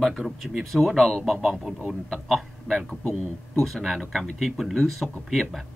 បាទគ្រប់ជំរាបសួរដល់បងបងប្អូនប្អូនទាំងអស់ដែលកំពុងទស្សនានៅកម្មវិធីពន្លឺសុខភាពបាទ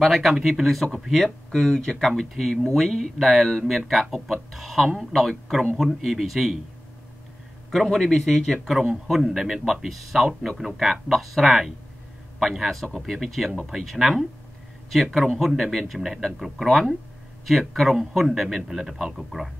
បាទហើយកម្មវិធីពន្លឺសុខភាព គឺជាកម្មវិធីមួយដែលមានការឧបត្ថម្ភដោយក្រុមហ៊ុន EBC ក្រុមហ៊ុន EBC ជាក្រុមហ៊ុន ដែលមានបទពិសោធន៍នៅក្នុងការដោះស្រាយបញ្ហាសុខភាពជាង20ឆ្នាំ ជាក្រុមហ៊ុនដែលមានចំណេះដឹងគ្រប់គ្រាន់ជាក្រុមហ៊ុនដែលមានផលិតផលគ្រប់គ្រាន់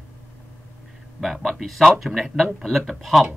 បាទបទពិសោធន៍ចំណេះដឹងផលិតផល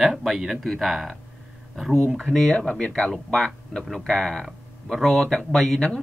ណា3ហ្នឹងគឺថារួមគ្នាបើមានការលំបាកនៅក្នុងការរទាំង3ហ្នឹង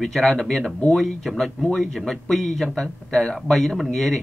វាច្រើនតែមានតែ1ចំណុច1ចំណុច2អញ្ចឹងទៅតែ3ហ្នឹងมันងាយទេ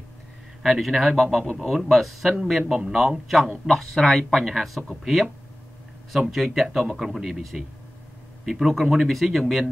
ហើយដូច្នេះហើយបងបងប្អូនបើសិនមានបំណងចង់ដោះស្រាយបញ្ហាសុខភាពសូមអញ្ជើញតាក់ទងមកក្រុមហ៊ុន ABC ពីព្រោះក្រុមហ៊ុន ABC យើងមាន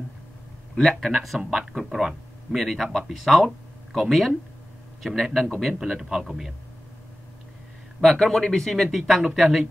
លក្ខណៈសម្បត្តិគ្រប់គ្រាន់មានន័យថាបទពិសោធន៍ក៏មានចំណេះដឹងក៏មានផលិតផលក៏មាន បាទក្រុមហ៊ុន ABC មានទីតាំងនៅផ្ទះលេខ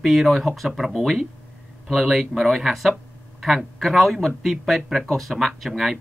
266ផ្លូវលេខ150ខាងក្រោយមន្ទីរពេទ្យព្រះកុសសមៈចម្ងាយ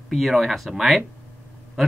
250ម៉ែត្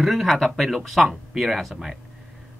រឬហៅថាពេទ្យលោកសង្ឃ250ម៉ែត្រ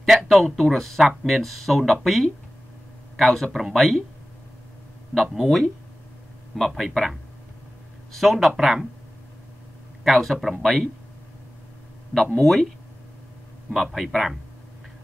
តាក់ទងទូរស័ព្ទមាន012 98 11 25 015 98 11 25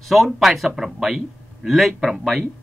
088លេខ8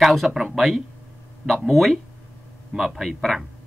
98 11 25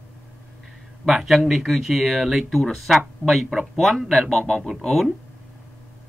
បាទអញ្ចឹងនេះគឺជាលេខទូរស័ព្ទ3ប្រព័ន្ធដែលបងបងប្អូន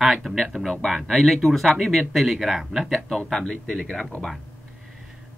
អាចតំណាក់តំណងបានហើយលេខទូរស័ព្ទនេះមាន Telegram ណាតាក់ទងតាមលេខ Telegram ក៏បាន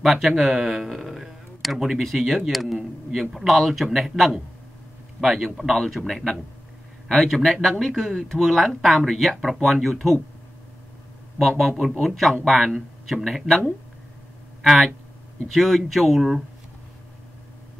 បាទអញ្ចឹងក្រុមហ៊ុន BBC យើងយើងយើងផ្ដល់ចំណេះដឹងបាទយើងផ្ដល់ចំណេះដឹងហើយចំណេះដឹងនេះគឺធ្វើឡើងតាមរយៈប្រព័ន្ធ YouTube បងបងប្អូនប្អូនចង់បានចំណេះដឹង អាចអញ្ជើញចូល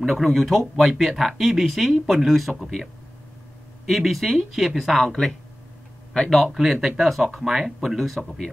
នៅក្នុង YouTube វាយពាក្យថា EBC ពន្លឺសុខភាព EBC ជាភាសាអង់គ្លេសហើយដកឃ្លាបន្តិចទៅអក្សរខ្មែរពន្លឺសុខភាព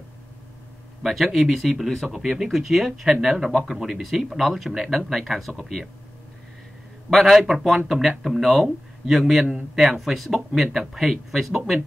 បាទអញ្ចឹង EBC ពន្លឺសុខភាពនេះគឺជា channel របស់ក្រុមហ៊ុន EBC ផ្ដល់ចំណេះដឹងផ្នែកខាងសុខភាពបាទហើយប្រព័ន្ធទំនាក់ទំនងយើងមានទាំង Facebook មានទាំង page Facebook មាន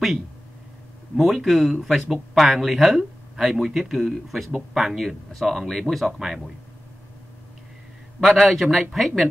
2មួយគឺ Facebook ប៉ាងលីហៅ ហើយមួយទៀតគឺ Facebook ប៉ាងញឿនអក្សរអង់គ្លេសមួយអក្សរខ្មែរមួយបាទហើយចំណែក page មាន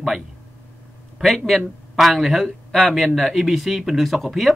3 page មានប៉ាងលីហៅមាន EBC ពន្លឺសុខភាព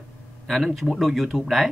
អានឹងឈ្មោះដូច YouTube ដែរ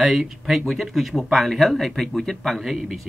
ហើយ page មួយទៀតគឺឈ្មោះប៉ាងលីហៅហើយ page មួយទៀតប៉ាងលីហៅ EBC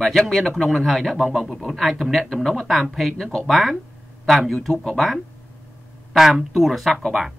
បាទអញ្ចឹងមាននៅក្នុងនឹងហើយណាបងបងប្អូនអាចទំនាក់ទំនងតាម page ហ្នឹងក៏បាន តាម YouTube ក៏បាន តាមទូរស័ព្ទក៏បាន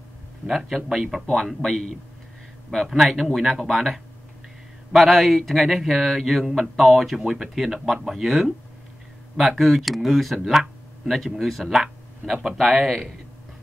ណាអញ្ចឹង3ប្រព័ន្ធ3ផ្នែកហ្នឹងមួយណាក៏បានដែរ បាទហើយថ្ងៃនេះយើងបន្តជាមួយប្រធានបទរបស់យើង បាទគឺជំងឺសន្លាក់ណាជំងឺសន្លាក់ណាប៉ុន្តែ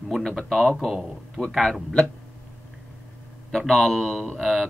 មុននឹងបន្តក៏ធ្វើការរំលឹកទៅដល់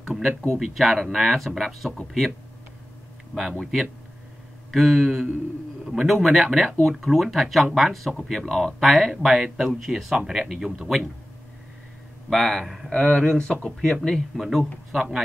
គំនិតគួរពិចារណា សម្រាប់សុខភាពបាទមួយទៀតគឺមនុស្សម្នាក់ម្នាក់អួតខ្លួនថាចង់បានសុខភាពល្អតែបែរទៅជាសម្ភារៈនិយមទៅវិញបាទរឿងសុខភាពនេះមនុស្សសពថ្ងៃ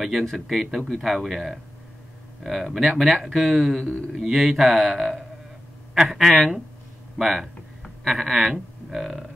បើយើងសង្កេតទៅគឺថាវាម្នាក់ម្នាក់គឺនិយាយថាអះអាងបាទអះអាង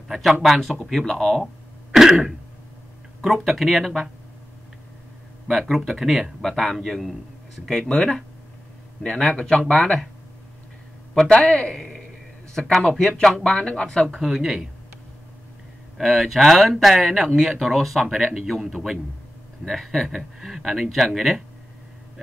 ថាចង់បានសុខភាពល្អគ្រប់តែគ្នាហ្នឹងបាទបាទគ្រប់តែគ្នាបើតាមយើងសង្កេតមើលណាអ្នកណាក៏ចង់បានដែរប៉ុន្តែសកម្មភាពចង់បានហ្នឹងអត់សូវឃើញទេអឺច្រើនតែអ្នកងាកទៅរកសម្ភារៈនិយមទៅវិញ ណាអានឹងចឹងឯនេះ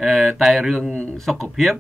អឺតែរឿងសុខភាព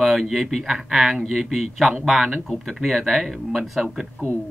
បើនិយាយពីអះអាងនិយាយពីចង់បានហ្នឹងគ្រប់តែគ្នាតែមិនសូវគិតគូរ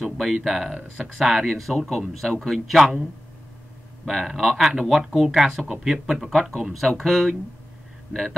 សូម្បីតែសិក្សារៀនសូត្រក៏មិនសូវឃើញចង់បាទអនុវត្តគោលការណ៍សុខភាពពិតប្រាកដក៏មិនសូវឃើញ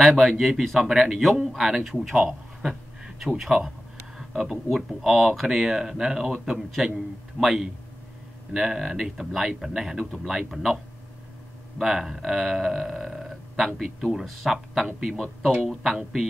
តែបើនិយាយពីសម្ភារៈនិយមអានឹងឈូឆឈូឆបង្អួតបង្អគ្នាណាអូទឹមចេញថ្មី ណានេះតម្លៃប៉ុណ្ណេះអានោះតម្លៃប៉ុណ្ណោះបាទអឺតាំងពីទូរស័ព្ទតាំងពីម៉ូតូតាំងពី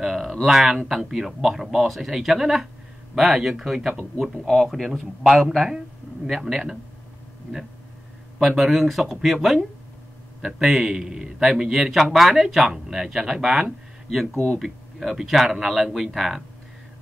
អឺឡានតាំងពីរបស់របរស្អីស្អីចឹងណាបាទយើងឃើញតែបង្អួតបង្អគ្នានោះសម្បើមដែរអ្នកម្នាក់ហ្នឹងណាប៉ុន្តែរឿងសុខភាពវិញតែទេតែនិយាយចង់បានទេចង់តែអញ្ចឹងហើយបាន យើងគួរពិចារណាឡើងវិញថា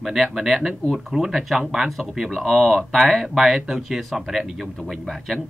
ម្នាក់ម្នាក់នឹងអួតខ្លួនថាចង់បានសុខភាពល្អតែបែរទៅជាសម្ភារៈនិយមទៅវិញបាទអញ្ចឹង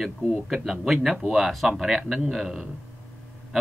យើងគួរគិតឡើងវិញណាព្រោះសម្ភារៈនឹង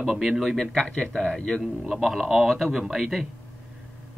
បើមានលុយមានកាក់ចេះតែយើងរបស់ល្អទៅវាមិនអីទេ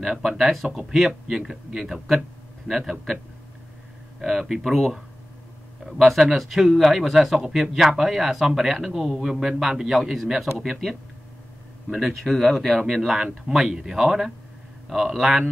ណាប៉ុន្តែសុខភាពយើងយើងត្រូវគិតណាត្រូវគិតអឺពីព្រោះបើសិនឈឺហើយបើសិនសុខភាពយ៉ាប់ហើយអាសម្ភារៈហ្នឹងក៏វាមិនបានប្រយោជន៍អីសម្រាប់សុខភាពទៀតមនុស្សឈឺហើយឧទាហរណ៍មានឡានថ្មីឧទាហរណ៍ណា ឡាន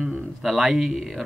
តម្លៃ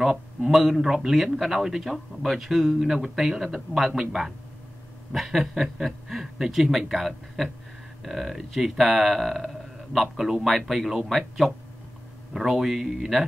រាប់ម៉ឺនរាប់លានក៏ដោយទៅចុះបើឈឺនៅកន្ទេលទៅបើកមិនបានតែជិះមិនកើតជិះតែ10គីឡូម៉ែត្រ20គីឡូម៉ែត្រចុករយណា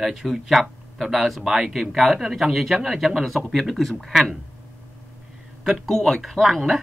ដែលឈឺចាប់ទៅដើរសបាយគេមិនកើតចង់និយាយចឹងចឹងមិនសុខភាពនេះគឺសំខាន់គិតគូឲ្យខ្លាំងណា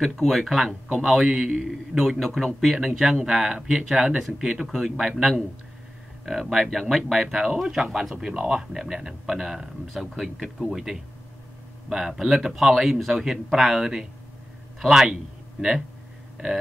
គិតគួរឲ្យខ្លាំងកុំឲ្យដូចនៅក្នុងពាក្យនឹងចឹងថាភាកច្រើនដែលសង្កេតទៅឃើញបែបហ្នឹង បែបយ៉ាងម៉េចបែបថាអូចង់បានសុខភាពល្អម្នាក់ម្នាក់ហ្នឹងប៉ុន្តែមិនសូវឃើញគិតគូរអីទេបាទផលិតផលអីមិនសូវហ៊ានប្រើទេថ្លៃណាអឺ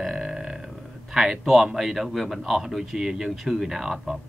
ថែទាំអីទៅវាមិនអស់ដូចជាយើងឈឺណាអត់ផង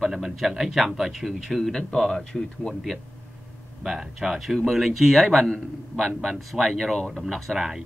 ប៉ុន្តែមិនចឹងអីចាំតឈឺឈឺហ្នឹងតឈឺធ្ងន់ទៀតបាទចោឈឺមើលលេងជីហើយបានបានបានស្វែងរកដំណោះស្រាយ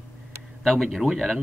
ទៅមិនរួចអាហ្នឹង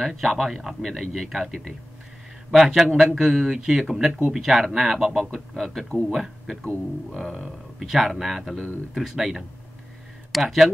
ណាចាប់ហើយអត់មានអីនិយាយកើតទៀតទេ បាទអញ្ចឹងហ្នឹងគឺជាគំនិតគួរពិចារណាបងបងគិតគិតគូគិតគូពិចារណាទៅលើទ្រឹស្ដីហ្នឹងបាទអញ្ចឹង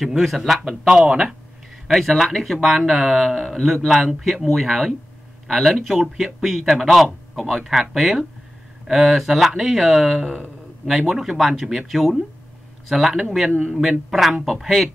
ជំងឺសន្លាក់បន្តណាហើយសន្លាក់នេះខ្ញុំបានលើកឡើងភាគ1ហើយឥឡូវនេះចូលភាគ2តែម្ដងកុំឲ្យខាតពេលអឺសន្លាក់នេះថ្ងៃមុននោះខ្ញុំបានជំរាបជូនសន្លាក់នឹងមានមាន5ប្រភេទ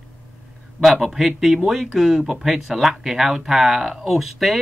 បាទប្រភេទទី1គឺប្រភេទសន្លាក់គេហៅថា oste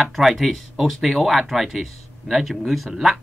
arthritis osteoarthritis ណាជំងឺសន្លាក់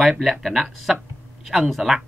បែបលក្ខណៈសឹកឆ្អឹងសន្លាក់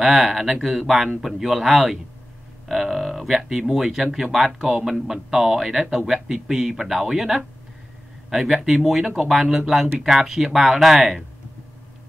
បាទអាហ្នឹងគឺបានបញ្យល់ហើយអឺវគ្គទី1អញ្ចឹងខ្ញុំបាទក៏មិនបន្តអីដែរទៅវគ្គទី2បដោយណាហើយវគ្គទី1ហ្នឹងក៏បានលើកឡើងពីការព្យាបាលដែរ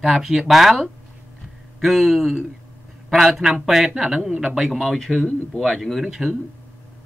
ការព្យាបាលគឺប្រើថ្នាំពេទ្យណាហ្នឹងដើម្បីកុំឲ្យឈឺព្រោះអាជំងឺហ្នឹងឈឺ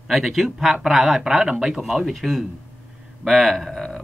ហើយតែឈឺប្រើឲ្យប្រើដើម្បីកុំឲ្យវាឈឺ បាទ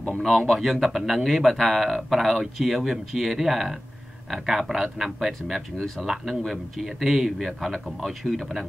បំណងរបស់យើងតែប៉ុណ្្នឹងទេបើថាប្រើឲ្យជាវាមិនជាទេអាការប្រើថ្នាំពេទ្យសម្រាប់ជំងឺសន្លាក់ហ្នឹងវាមិនជាទេវាគ្រាន់តែកុំឲ្យឈឺតែប៉ុណ្្នឹង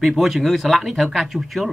ពីព្រោះជំងឺសន្លាក់នេះត្រូវការជួសជុល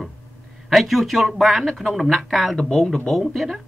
ហើយជួសជុលបានក្នុងដំណាក់កាលដំបូងដំបូងទៀតណា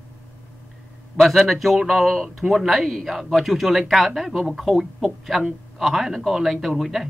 បើសិនតែចូលដល់ធ្ងន់ហើយក៏ជួសជុលលែងកើតដែរព្រោះមកខូចពុកឆ្អឹងអស់ហើយហ្នឹងក៏លែងទៅរួចដែរ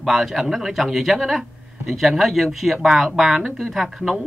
ក្បាលឆ្អឹងហ្នឹងចង់និយាយចឹងណាអញ្ចឹងហើយយើងព្យាបាលបានហ្នឹងគឺថាក្នុង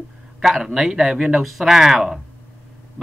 ករណីដែលវានៅស្រាល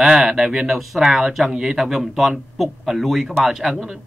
បាទដែលវានៅស្រាលចង់និយាយថាវាមិនទាន់ពុកឲ្យលួយក្បាលឆ្អឹងហ្នឹង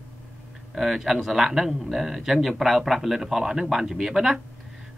ឆ្អឹងសន្លាក់ហ្នឹងណាអញ្ចឹងយើងប្រើប្រាស់ផលិតផលអស់ហ្នឹងបានជំរាបណា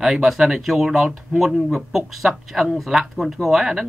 ហើយបើសិនតែចូលដល់ធ្ងន់វាពុកសឹកឆ្អឹងសន្លាក់ធ្ងន់ធ្ងរហើយអាហ្នឹង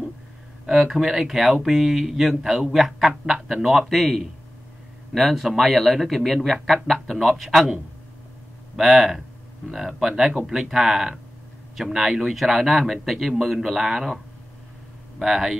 គ្មានអីក្រៅពីយើងត្រូវវះកាត់ដាក់តំណប់ទេណាសម័យឥឡូវនេះគេមានវះកាត់ដាក់តំណប់ឆ្អឹងបាទប៉ុន្តែកុំភ្លេចថាចំណាយលុយច្រើនណាស់មិនតិចទេ10000ដុល្លារនោះ បាទហើយ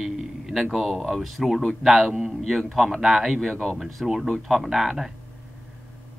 នឹងក៏ឲ្យស្រួលដូចដើមយើងធម្មតាអីវាក៏មិនស្រួលដូចធម្មតាដែរ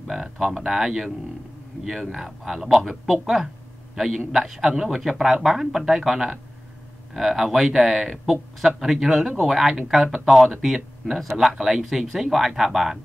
បាទធម្មតាយើងយើងអារបស់វាពុកហើយយើងដាក់ឆ្អឹងនោះវាជាប្រើបានប៉ុន្តែគ្រាន់តែអ្វីតែពុកសឹករិចរិលហ្នឹងក៏វាអាចនឹងកើតបន្តទៅទៀតណាសន្លាក់កន្លែងផ្សេងផ្សេងក៏អាចថាបាន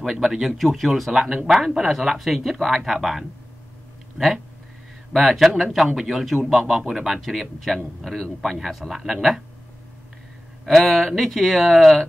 អ្វីបើយើងជួសជុលសន្លាក់នឹងបានប៉ុន្តែសន្លាក់ផ្សេងទៀតក៏អាចថាបានណា បាទអញ្ចឹងនឹងចង់បញ្យល់ជូនបងបងប្អូនឲ្យបានជ្រាបអញ្ចឹងរឿងបញ្ហាសន្លាក់ហ្នឹងណាអឺនេះជា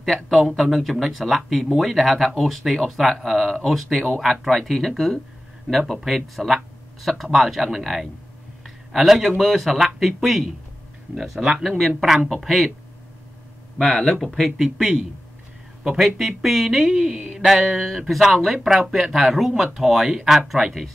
តកតងទៅនឹងចំណុចសន្លាក់ទី1ដែលហៅថា osteoarthritis ហ្នឹងគឺនៅប្រភេទសន្លាក់សឹកក្បាលឆ្អឹងនឹងឯងឥឡូវយើងមើលសន្លាក់ទី2សន្លាក់ហ្នឹងមាន5ប្រភេទបាទឥឡូវប្រភេទទី2ប្រភេទទី2នេះដែលភាសាអង់គ្លេសប្រើពាក្យថា rheumatoid arthritis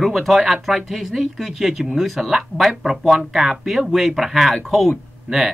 rheumatoid arthritis នេះគឺជាជំងឺសន្លាក់បែបប្រព័ន្ធការពារវាយប្រហារឲ្យខូចណែ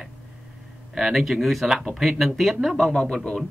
នឹងជំងឺសន្លាក់ប្រភេទនឹងទៀតណាបងបងប្អូន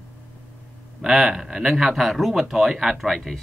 បាទនឹងហៅថា rheumatoid arthritis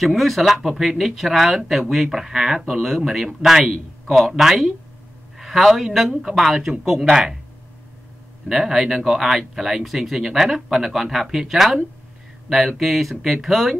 ជំងឺសន្លាក់ប្រភេទនេះច្រើនតែវាយប្រហារទៅលើម្រាមដៃកដៃហើយនឹងក្បាលជង្គង់ដែរណាហើយនឹងក៏អាចកន្លែងផ្សេងផ្សេងយ៉ាងដែរណាប៉ុន្តែគាត់ថាភាកច្រើនដែលគេសង្កេតឃើញ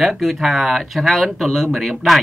ណាគឺថាច្រើនទៅលើម្រាមដៃ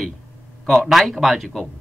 កដៃក្បាលជង្គង់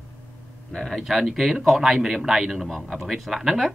ណាហើយច្រើនជាងគេហ្នឹងកដៃម្រាមដៃហ្នឹងហ្មងអាប្រភេទស្លាក់ហ្នឹងណា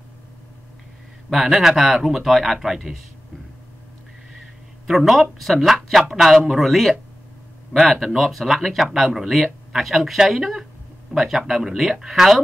បាទហ្នឹងហៅថា rheumatoid arthritis ទ្រនាប់សន្លាក់ចាប់ដើមរលាកបាទទ្រនាប់សន្លាក់ហ្នឹងចាប់ដើមរលាកអាឆ្អឹងខ្ចីហ្នឹងបាទចាប់ដើមរលាកហើម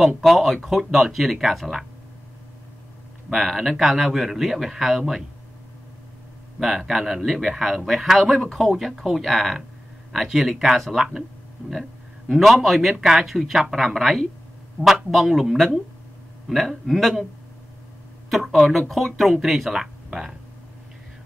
បង្កឲ្យខូចដល់ជាលិកាស្លាក់បាទអាហ្នឹងកាលណាវារលាកវាហើមអី បាទកាលណារលាកវាហើមវាហើមអីវាខូចខូចអាអាជាលិកាស្លាក់ហ្នឹងណានាំឲ្យមានការឈឺចាប់រ៉ាំរ៉ៃបាត់បង់លំនឹងណានឹងនឹងខូចត្រង់ទ្រាយស្លាក់បាទ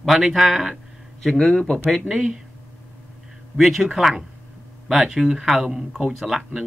បានន័យថាជំងឺប្រភេទនេះវាឈឺខ្លាំងបាទឈឺហើមខូចស្លាក់នឹង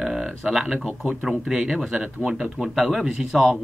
អឺស្លាក់នឹងក៏ខូចត្រង់ទ្រាយដែរបើសិនតែធ្ងន់ទៅធ្ងន់ទៅវាស៊ីសង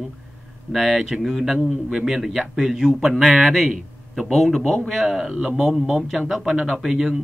ដែលជំងឺនឹងវាមានរយៈពេលយូរប៉ុណ្ណាទេដំបូងដំបូងវាល្មមល្មមចឹងទៅប៉ុន្តែដល់ពេលយើង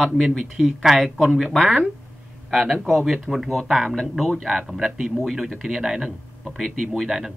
អត់មានវិធីកែកុនវាបានអាហ្នឹងក៏វាធ្ងន់ធ្ងរតាមនឹងដូចអាកម្រិតទី1ដូចតែគ្នាដែរហ្នឹងប្រភេទទី1ដែរហ្នឹង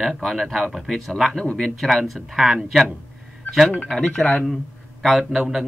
ណាគ្រាន់តែថាប្រភេទស្លាក់ហ្នឹងវាមានច្រើនសន្តានអញ្ចឹងអញ្ចឹងអានេះច្រើនកើតនៅនឹង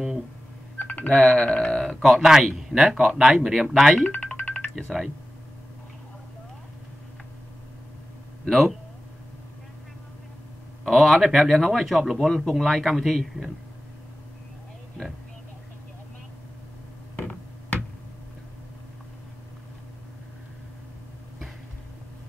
កដៃណាកដៃម្រាមដៃជាស្រ័យលោក អូអត់ទេប្រាប់លៀងហ្នឹងឲ្យជាប់រវល់ពងឡាយកម្មវិធី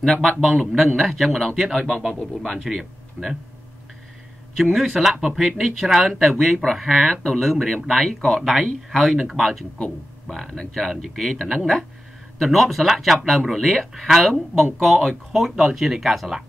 ណាបាត់បង់លំនឹងណាអញ្ចឹងម្ដងទៀតឲ្យបងបងប្អូនបានជ្រាបណាជំងឺសន្លាក់ប្រភេទនេះច្រើនតែវាយប្រហារទៅលើម្រាមដៃកដៃហើយនឹងក្បាលជង្គង់បាទនឹងច្រើនជាគេតែហ្នឹងណាទំនាប់សន្លាក់ចាប់ដើមរលាកហើមបង្កឲ្យខូចដល់ជាលេខាសន្លាក់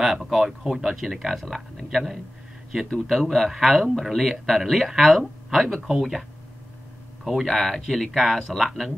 បាទបង្កឲ្យខូចដល់ជាលេខាសន្លាក់ហ្នឹងអញ្ចឹងឯងជាទូទៅវាហើមរលាកតែរលាកហើមហើយវាខូចខូចអាជាលេខាសន្លាក់ហ្នឹង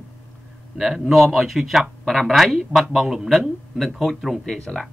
ណានាំឲ្យឈឺចាប់រ៉ាំរ៉ៃបាត់បង់លំនឹងនិងខូចទ្រង់ទេសន្លាក់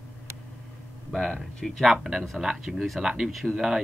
បាទឈឺចាប់ប៉ណ្ណឹងសន្លាក់ជំងឺសន្លាក់នេះវាឈឺហើយ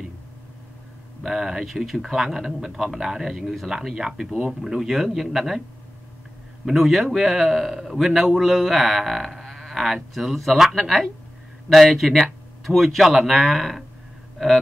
បាទហើយឈឺឈឺខ្លាំងអាហ្នឹងមិនធម្មតាទេជំងឺសន្លាក់នេះយ៉ាប់ពីព្រោះមនុស្សយើងយើងដឹងហើយមនុស្សយើងវាវានៅលើអាអាសន្លាក់ហ្នឹងឯង ដែលជាអ្នកធ្វើចលនា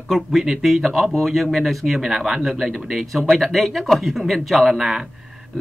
គ្រប់វិនាទីទាំងអស់ព្រោះយើងមាននៅស្ងៀមឯណាបានលើកលែងទៅដេកសូម្បីតែដេកហ្នឹងក៏យើងមានចលនា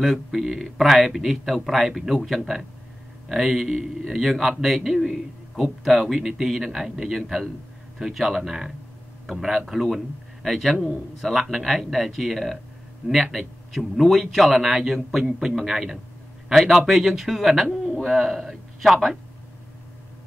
លើកពីប្រែពីនេះទៅប្រែពីនោះអញ្ចឹងតែហើយយើងអត់ដេកនេះគ្រប់តវិនាទីហ្នឹងឯងដែលយើងត្រូវធ្វើចលនាកម្រើកខ្លួនហើយអញ្ចឹងស្លាក់នឹងឯងដែលជាអ្នកដែលជំនួយចលនាយើងពេញពេញមួយថ្ងៃហ្នឹងហើយដល់ពេលយើងឈឺអាហ្នឹងចប់ហើយ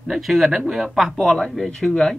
ណាឈឺអាហ្នឹងវាប៉ះពាល់ហើយវាឈឺហើយ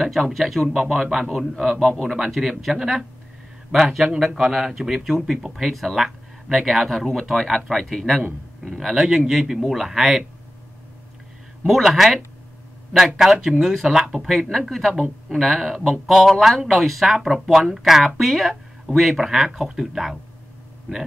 ណាចង់បញ្ជាក់ជូនបងប្អូនបានបងប្អូនបងប្អូនបានជ្រាបអញ្ចឹងណាបាទអញ្ចឹងនឹងគ្រាន់តែជម្រាបជូនពីប្រភេទស្លាក់ដែលគេហៅថា rheumatoid arthritis ហ្នឹងឥឡូវយើងនិយាយពីមូលហេតុមូលហេតុដែលកើតជំងឺសន្លាក់ប្រភេទហ្នឹងគឺថាណាបង្កឡើងដោយសារប្រព័ន្ធការពារវាយប្រហារខុសទិសដៅណា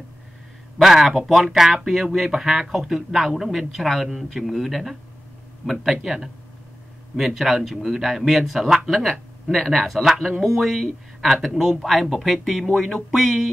បាទប្រព័ន្ធការពារវាយប្រហារខុសទិសដៅហ្នឹងមានច្រើនជំងឺដែរណា មិនតិចទេណាមានច្រើនជំងឺដែរមានសន្លាក់ហ្នឹងអ្នកណាសន្លាក់ហ្នឹងមួយអាទឹកនោមផ្អែមប្រភេទទី1នោះ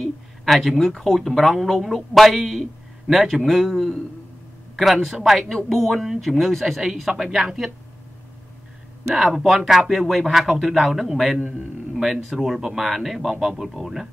2អាជំងឺខូចតម្រង់នោមនោះ3ណាជំងឺក្រិនស្បែកនោះ4ជំងឺស្អីស្អីសពបែបយ៉ាងទៀតណាប្រព័ន្ធការពារវ័យមហាខុសទិសដៅហ្នឹងមិនមែនមិនស្រួលប្រមាណទេបងបងប្អូនណា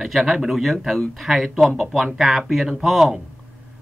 អញ្ចឹងហើយមនុស្សយើងត្រូវថែទាំប្រព័ន្ធការពារនឹងផង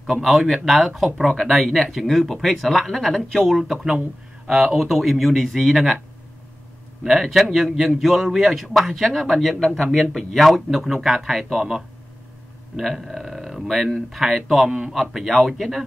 កុំឲ្យវាដើរខុសប្រក្រតីនេះជំងឺប្រភេទសន្លាក់ហ្នឹងអាហ្នឹងចូលទៅក្នុង auto immunity ហ្នឹងណាអញ្ចឹងយើងយើងយល់វាឲ្យច្បាស់អញ្ចឹងបានយើងដឹងថាមានប្រយោជន៍នៅក្នុងការថែទាំមកណាមិនថែទាំអត់ប្រយោជន៍ទេណា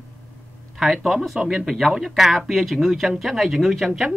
ថែទាំសូមមានប្រយោជន៍ការពារជំងឺចឹងចឹងហើយជំងឺចឹងចឹង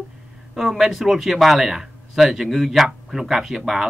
មិនស្រួលព្យាបាលទេណាសិលជំងឺយ៉ាប់ក្នុងការព្យាបាល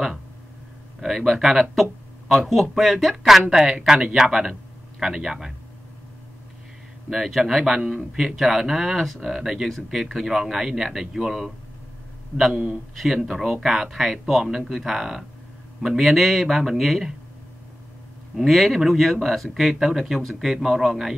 ហើយបើកាន់តែទុកឲ្យហួសពេលទៀតកាន់តែកាន់តែយ៉ាប់អាហ្នឹងកាន់តែយ៉ាប់ហើយ ណែអញ្ចឹងហើយបានភាកច្រើនណាដែលយើងសង្កេតឃើញរាល់ថ្ងៃអ្នកដែលយល់ដឹងឈានទៅរកការថែទាំហ្នឹងគឺថាมันមានទេបាទมันងាយទេងាយទេមនុស្សយើងបាទសង្កេតទៅដែលខ្ញុំសង្កេតមករាល់ថ្ងៃ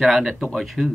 ច្រើនតែទុកឲ្យឈឺ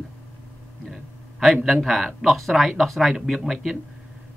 ហើយមិនដឹងថាដោះស្រាយដោះស្រាយរបៀបមិនទៀត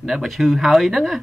ណាបើឈឺហើយហ្នឹងណា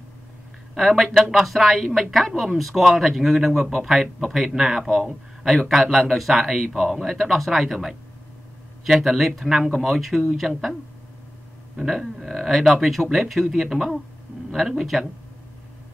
មិនដឹងដោះស្រាយមិនកើតវាមិនស្គាល់ថាជំងឺហ្នឹងវាប្រភេទប្រភេទណាផងហើយវាកើតឡើងដោយសារអីផងហើយទៅដោះស្រាយទៅមិន ចេះតែលេបថ្នាំកុំឲ្យឈឺអញ្ចឹងទៅណាហើយដល់ពេលឈប់លេបឈឺទៀតទៅមកអាហ្នឹងវាចឹង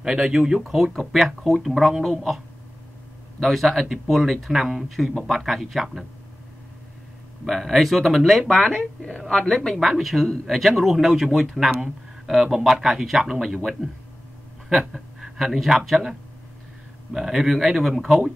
ហើយដល់យូរយូរខូចកាពះខូចតម្រង់នោមអស់ដោយសារឥទ្ធិពលនៃថ្នាំឈឺបំបត្តិការហិចាប់ហ្នឹងបាទហើយសួរតែមិនលេបបានទេអត់លេបមិនបានវាឈឺអញ្ចឹងរស់នៅជាមួយថ្នាំបំបត្តិការហិចាប់ហ្នឹងមួយជីវិតអានឹងចាប់អញ្ចឹងបាទហើយរឿងអីដែលវាមិនខូច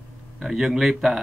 យើងលេបតែ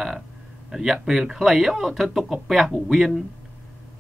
រយៈពេលខ្លីធ្វើទុកកាពះពវៀន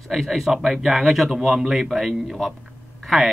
ស្អីស្អីសពបែបយ៉ាងហើយចុះទៅមលេបឯងរាប់ខែ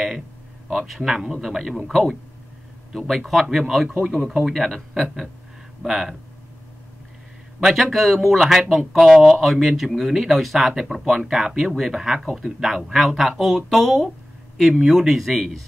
រាប់ឆ្នាំទៅមិនយើងខូចទោះបីខាត់វាមិនអោយខូចក៏វាខូចដែរណាបាទបាទអញ្ចឹងគឺមូលហេតុបង្កឲ្យមានជំងឺនេះដោយសារតែប្រព័ន្ធការពារវាយប្រហារខុសទិសដៅហៅថា auto immune disease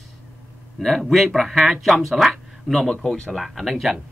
ណាវាយប្រហារចំស្លាក់នាំមកខូចស្លាក់អាហ្នឹងអញ្ចឹងអឺ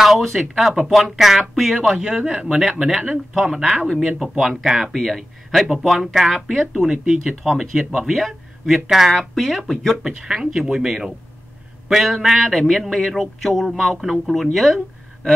កោសិកប្រព័ន្ធការពាររបស់យើងម្នាក់ម្នាក់ហ្នឹងធម្មតាវាមានប្រព័ន្ធការពារហើយហើយប្រព័ន្ធការពារទូនីតិជាធម្មជាតិរបស់វា វាការពារប្រយុទ្ធប្រឆាំងជាមួយមេរោគពេលណាដែលមានមេរោគចូលមកក្នុងខ្លួនយើង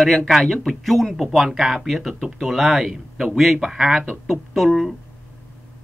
រាងកាយយើងបញ្ជូនប្រព័ន្ធការពារទៅទប់ទល់ហើយទៅវាយប្រហារទៅទប់ទល់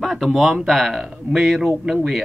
បាទតម្រាំតែមេរោគនឹងវា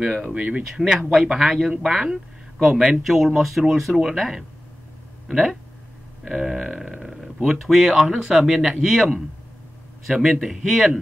វាវាឈ្នះវាយប្រហារយើងបានក៏មិនមែនចូលមកស្រួលស្រួលដែរ ណាអឺព្រោះទ្វាអស់ហ្នឹងសើមានអ្នកយាមសើមានទាហាន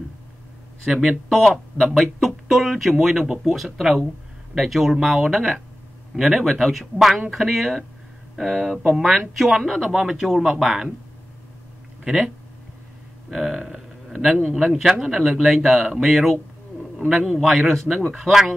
សើមានតបដើម្បីទប់ទល់ជាមួយនឹងពពួកសត្រូវដែលចូលមកហ្នឹងហ្នឹងវាត្រូវច្បាំងគ្នាប្រមាណជាន់ទៅមកចូលមកបានឃើញទេអឺនឹងនឹងអញ្ចឹងណាលើកលែងតែមេរោគនឹង virus ហ្នឹងវាខ្លាំង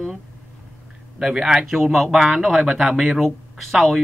ដែលវាអាចចូលមកបានទៅហើយបើថាមេរោគខ្សោយ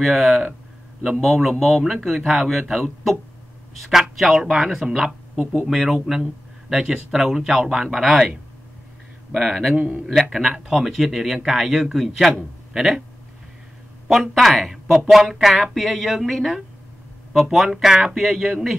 វា លមមលមមហ្នឹងគឺថាវាត្រូវទប់ស្កាត់ចោលបានសម្រាប់ពួកពួកមេរោគហ្នឹងដែលជាសត្រូវនឹងចោលបានបាត់ហើយបាទហ្នឹងលក្ខណៈធម្មជាតិនៃរាងកាយយើងគឺអញ្ចឹងឃើញទេប៉ុន្តែប្រព័ន្ធការពារយើងនេះណាប្រព័ន្ធការពារយើងនេះ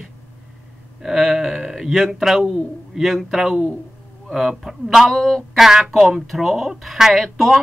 អឺយើងត្រូវយើងត្រូវផ្ដល់ការគ្រប់គ្រងថែទាំ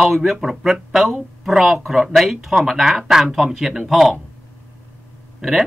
ឲ្យវាប្រព្រឹត្តទៅ ប្រក្រតីធម្មតាតាមធម្មជាតិនឹងផងឃើញទេ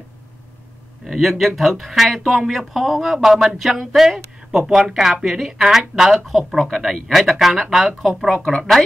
យើងយើងត្រូវថែទាំវាផងបើមិនអញ្ចឹងទេប្រព័ន្ធការពារនេះអាចដើរខុសប្រក្រតីហើយតើកាលណាដើរខុសប្រក្រតី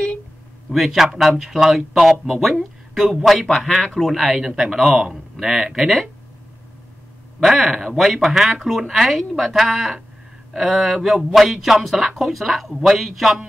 វាចាប់ដើមឆ្លើយតបមកវិញគឺវាយប្រហារខ្លួនឯងនឹងតែម្ដងណែឃើញទេបាទវាយប្រហារខ្លួនឯងបើថាអឺវាវាយចំស្លាក់ខូចស្លាក់វាយចំ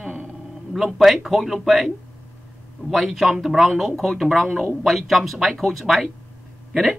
លំពេងខូចលំពេង វាយចំតម្រងនោះខូចតម្រងនោះវាយចំស្បែកខូចស្បែកឃើញទេ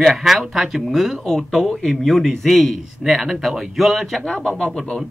វាហៅថាជំងឺ auto immune disease នេះអានឹងត្រូវឲ្យយល់អញ្ចឹងបងបងប្អូន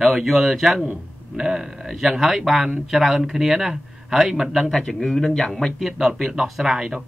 ត្រូវឲ្យយល់អញ្ចឹងណាអញ្ចឹងហើយបានច្រើនគ្នាណាហើយមិនដឹងថាជំងឺនឹងយ៉ាងម៉េចទៀតដល់ពេលដោះស្រាយទៅ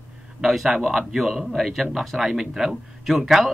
ដោយសារវាអត់យល់ហើយអញ្ចឹងដោះស្រាយមិនត្រូវជួនកាល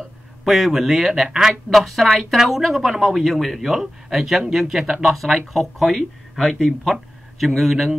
ពេលវេលាដែលអាចដោះស្រាយត្រូវហ្នឹងក៏ប៉ុន្តែមកវិញយើងមិនយល់អញ្ចឹងយើងចេះតែដោះស្រាយខុសខុយហើយទីបំផុត ជំងឺនឹង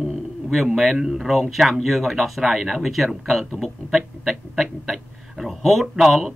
វាមិនមែនរងចាំយើងឲ្យដោះស្រាយណាវាជារំកិលទៅមុខបន្តិចបន្តិចបន្តិចបន្តិចរហូតដល់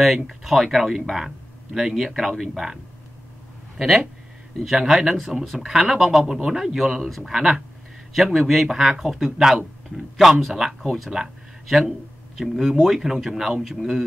លែងថយក្រោយវិញបានលែងងាកក្រោយវិញបានឃើញទេអញ្ចឹងហើយនឹងសំខាន់ណាបងបងប្អូនណាយល់សំខាន់ណាអញ្ចឹងវាវាយបហាខុសទិសដៅចំសលាក់ខូចសលាក់អញ្ចឹងជំងឺមួយក្នុងចំណោមជំងឺ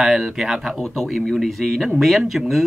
ដែលគេហៅថា autoimmunity ហ្នឹងមានជំងឺ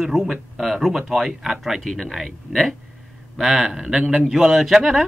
rheumatoid arthritis ហ្នឹងឯងណា បាទនឹងនឹងយល់អញ្ចឹងណា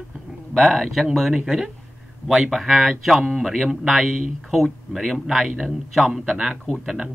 បាទអញ្ចឹងមើលនេះឃើញទេវាយបហាចំម្រាមដៃខូចម្រាមដៃហ្នឹងចំតាណាខូចតាហ្នឹង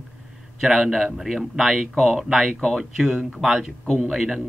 ច្រើនតែម្រាមដៃកដៃកជើងក្បាលជង្គង់អីហ្នឹង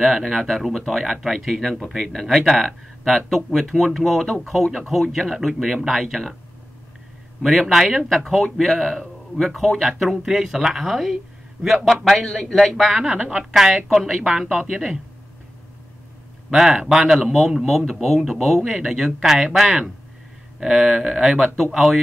ណាហ្នឹងហៅថា rheumatoid arthritis ហ្នឹងប្រភេទហ្នឹងហើយតាតាទុកវាធ្ងន់ធ្ងរទៅខូចខូចអញ្ចឹងដូចម្រាមដៃអញ្ចឹងម្រាមដៃហ្នឹងតាខូចវាវាខូចអាទ្រង់ទ្រាយស្លាក់ហើយវាបត់បែនលេងបានអាហ្នឹងអត់កែកុនអីបានតទៀតទេ បាទបានតែលមុំលមុំដបងដបងឯងដែលយើងកែបានអឺហើយបើទុកឲ្យ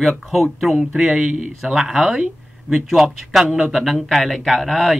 វាខូចទ្រង់ទ្រាយស្លាក់ហើយវាជាប់ឆ្កឹងនៅតំណឹងកែលែងកើតហើយ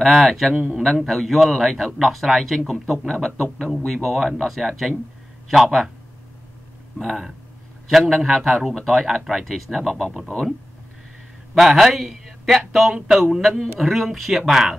បាទអញ្ចឹងនឹងត្រូវយល់ហើយត្រូវដោះស្រាយចេញកុំទុកណាបើទុកនឹង vivo ដោះស្រាយចេញចប់ហ่ะបាទអញ្ចឹងនឹងហៅថា rheumatoid arthritis ណាបងបងប្អូនបាទហើយតកតងទៅនឹងរឿងព្យាបាល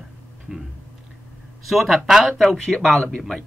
សួរថាតើត្រូវព្យាបាលរបៀបម៉េច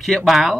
ព្យាបាល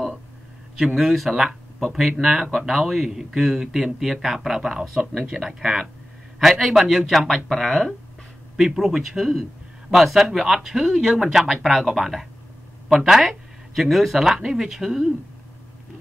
ជំងឺសន្លាក់ប្រភេទណាក៏ដោយ គឺទាមទារការប្រើប្រាស់ឱសថនឹងជាដាច់ខាតហេតុអីបានយើងចាំបាច់ប្រើ ពីព្រោះវាឈឺបើសិនវាអត់ឈឺយើងមិនចាំបាច់ប្រើក៏បានដែរប៉ុន្តែជំងឺសន្លាក់នេះវាឈឺ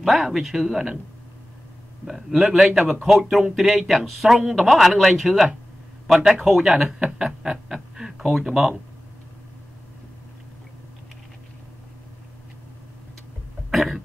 បាទវាឈឺអាហ្នឹងលើកលែងតែវាខូចទ្រង់ទ្រាយទាំងស្រុងត្មងអានឹងលែងឈឺហើយប៉ុន្តែខូចហើយណាខូចត្មង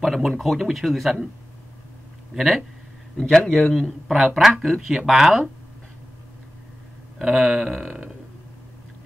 ប៉ុន្តែមុនខូចហ្នឹងវាឈឺសិនឃើញទេអអញ្ចឹងយើងប្រើប្រាស់គឺព្យាបាលអឺ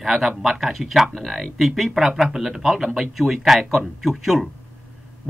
ហៅថាបំបត្តិការឈឺចាប់ហ្នឹងឯងទី2ប្រើប្រាស់ផលិតផលដើម្បីជួយកែកុនជួសជុល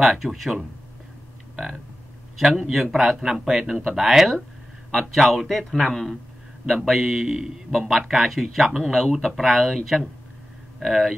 បាទជួសជុលបាទអញ្ចឹងយើងប្រើថ្នាំពេទ្យនឹងដដែលអត់ចោលទេថ្នាំដើម្បីបំបត្តិការឈឺចាប់ហ្នឹងនៅតែប្រើអញ្ចឹង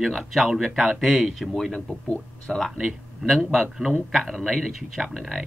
យើងអត់ចោលវាកើតទេជាមួយនឹងពពួកសន្លាក់នេះ នឹងបើក្នុងករណីដែលឈឺចាប់នឹងឯង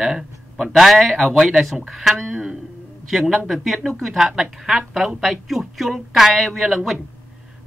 ណាប៉ុន្តែអ្វីដែលសំខាន់ជាងនឹងទៅទៀតនោះគឺថាដាច់ខាតត្រូវតែជួសជុលកែវាឡើងវិញ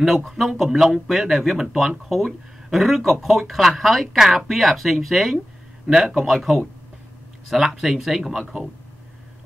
នៅក្នុងកំឡុងពេលដែលវាមិនទាន់ខូចឬក៏ខូចខ្លះហើយការពារអាផ្សេងផ្សេងណាកុំឲ្យខូចស្លាកផ្សេងផ្សេងកុំឲ្យខូច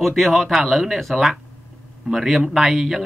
ឧទាហរណ៍ថាឥឡូវនេះស្លាកមករៀមដៃអញ្ចឹង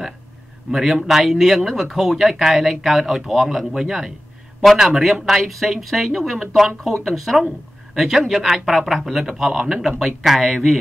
មករៀមដៃនាងហ្នឹងវាខូចហើយកែឡើងកើតឲ្យត្រង់ឡើងវិញហើយ ប៉ុន្តែមករៀមដៃផ្សេងផ្សេងនោះវាមិនទាន់ខូចទាំងស្រុងអញ្ចឹងយើងអាចប្រើប្រាស់ផលិតផលអស់ហ្នឹងដើម្បីកែវា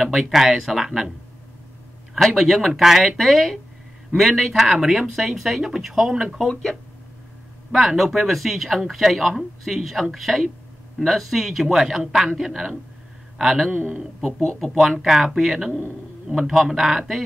ដើម្បីកែស្លាកហ្នឹងហើយបើយើងមិនកែទេ មានន័យថាអាមរៀមផ្សេងផ្សេងនោះប្រឈមនឹងខូចចិត្តបាទនៅពេលវាស៊ីឆ្អឹងខ្ចីអស់ស៊ីឆ្អឹងខ្ចីនៅស៊ីជាមួយអាឆ្អឹងតាន់ទៀតអាហ្នឹងអាហ្នឹងពពួកប្រព័ន្ធការពារហ្នឹងមិនធម្មតាទេ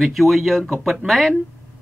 វាជួយយើងក៏ពិតមែន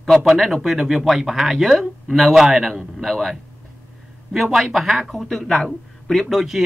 ក៏ប៉ុន្តែនៅពេលដែលវាវាយប្រហារយើងនៅហើយហ្នឹងនៅហើយវាវាយប្រហារខុសទិសដៅប្រៀបដូចជា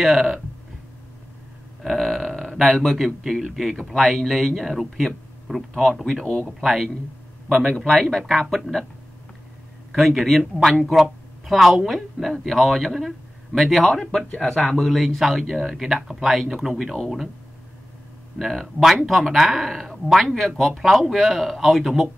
អឺដែលមើលគេគេកំ pl ែងលេងរូបភាពរូបថតវីដេអូកំ pl ែងបើមិនកំ pl ែងបែបការពិតមិនដឹងឃើញគេរៀនបាញ់គ្រាប់ផ្លោងឯណាទីហោអញ្ចឹងណាមិនទីហោទេពិតអាសាមើលលេងសើចគេដាក់កំ pl ែងនៅក្នុងវីដេអូហ្នឹងណាបាញ់ធម្មតាបាញ់វាគ្រាប់ផ្លោងវាឲ្យទៅមុខ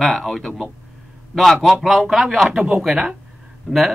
បាទឲ្យទៅមុខដល់អាគ្រាប់ផ្លោងខ្លះវាអត់ទៅមុខឯណាណា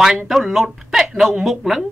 បាញ់ទៅលុតផ្ទិនៅមុខហ្នឹង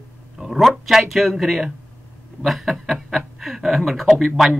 រត់ចែកជើងគ្នាมันខុសពីបាញ់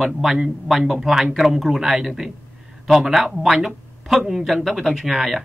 มันបាញ់បាញ់បំផ្លាញក្រុមខ្លួនឯងហ្នឹងទេធម្មតាបាញ់នោះផឹងអញ្ចឹងទៅវាទៅឆ្ងាយហ่ะ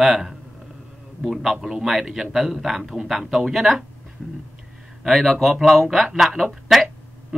បាទ4 10គីឡូម៉ែត្រអញ្ចឹងទៅតាមធំតាមតូចណាហើយដល់ក្របផ្លោងក៏ដាក់នោះផ្ទិ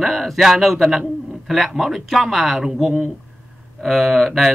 ណាស្រានៅតែនឹងធ្លាក់មកដូចចំអារង្វង់ អឺដែល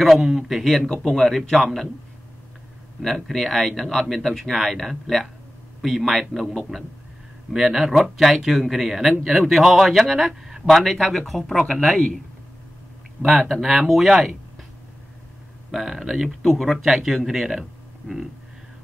ក្រមទាហានកំពុងរៀបចំហ្នឹងណាគ្នាឯងហ្នឹងអត់មានទៅឆ្ងាយណាធ្លាក់2ម៉ែត្រនៅមុខហ្នឹងមានណារត់ចែកជើងគ្នាហ្នឹងឧទាហរណ៍អញ្ចឹងណាបានន័យថាវាខុសប្រកដីបាទតាណាមួយហើយបាទដល់យើងផ្ទុះរត់ចែកជើងគ្នាទៅ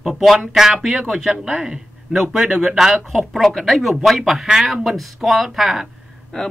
ប្រព័ន្ធការពារក៏អញ្ចឹងដែរនៅពេលដែលវាដើរខុសប្រកដីវាវាយប្រហាមិនស្គាល់ថា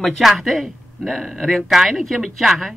ម្ចាស់ទេ ណារាងកាយនឹងជាម្ចាស់ហើយ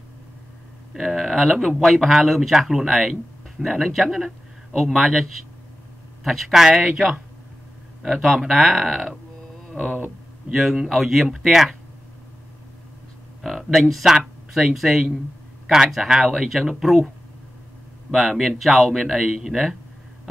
ឥឡូវវាវាយប្រហាលើម្ចាស់ខ្លួនឯងណាហ្នឹងអញ្ចឹងណាអូម៉ាថាឆ្កែចុះធម្មតាយើងឲ្យយាមផ្ទះដេញសัตว์ផ្សេងផ្សេងកាចសាហាវអីចឹងទៅព្រុសបាទមានចៅមានអីណា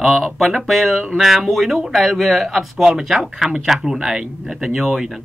អប៉ុន្តែពេលណាមួយនោះដែលវាអត់ស្គាល់ម្ចាស់ខំម្ចាស់ខ្លួនឯងតែញយហ្នឹង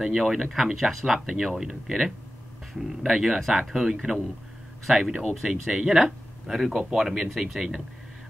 តែញយហ្នឹងខំម្ចាស់ស្លាប់តែញយហ្នឹងគេទេដែលយើងអាសាឃើញក្នុងខ្សែវីដេអូផ្សេងផ្សេងណាឬក៏ព័ត៌មានផ្សេងផ្សេងហ្នឹង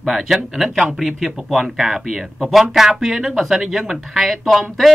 បាទអញ្ចឹងហ្នឹងចង់ប្រៀបធៀបប្រព័ន្ធការពារប្រព័ន្ធការពារហ្នឹងបើសិនជាយើងមិនថែទាំទេ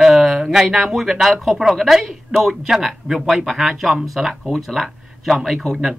អឺថ្ងៃណាមួយវាដើរខុសប្រក្តីដូចអញ្ចឹងវាវាយបហាចំស្លាក់ខូចស្លាក់ចំអីខូចហ្នឹង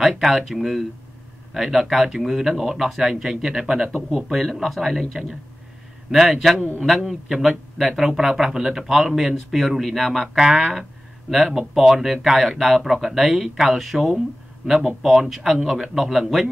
ហើយកើតជំងឺហើយដល់កើតជំងឺហ្នឹងអូដោះស្រាយចេញទៀតហើយប៉ុន្តែទុកហួសពេលហ្នឹងដោះស្រាយលែងចេញហើយ ណែអញ្ចឹងហ្នឹងចំណុចដែលត្រូវប្រើប្រាស់ផលិតផលមាន spirulina maca ណាបំពន់រាងកាយឲ្យដើរប្រក្តីកាល់ស្យូមណាបំពន់ឆ្អឹងឲ្យវាដុះឡើងវិញ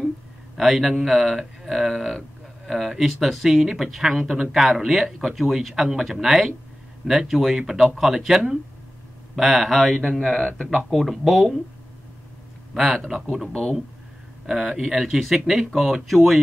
ហើយនឹងអ៊ីស្ទ័រ C នេះប្រឆាំងទៅនឹងការរលាកក៏ជួយឆ្អឹងមួយចំណែកណាជួយបណ្ដុះ collagen បាទហើយនឹងទឹកដោះគោដំបងបាទទឹកដោះគោដំបង ELG6 នេះក៏ជួយ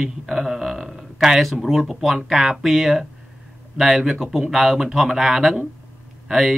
កែសម្រួលប្រព័ន្ធការពារដែលវាកំពុងដើរមិនធម្មតាហ្នឹងហើយ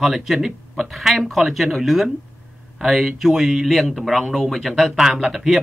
collagen នេះបន្ថែម collagen ឲ្យលឿនហើយជួយលាងតម្រង់នោមអីចឹងទៅតាមលទ្ធភាព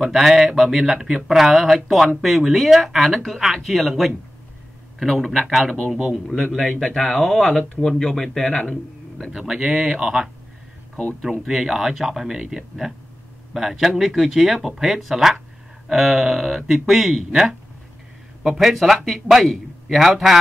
ប៉ុន្តែបើមានលទ្ធភាពប្រើហើយតាន់ពេលវេលាអាហ្នឹងគឺអាចជាឡើងវិញក្នុងដំណាក់កាលដំបូងបងលើកលែងតែថាអូអាលើកធ្ងន់យកមែនតើអាហ្នឹងដឹងធ្វើម៉េចទេអស់ហើយខូចត្រង់ទ្រាយអស់ហើយចប់ហើយមានអីទៀតណា បាទអញ្ចឹងនេះគឺជាប្រភេទសន្លាក់អឺទី2ណាប្រភេទសន្លាក់ទី3គេហៅថា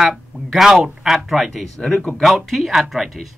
gout arthritis ឬក៏ gouty arthritis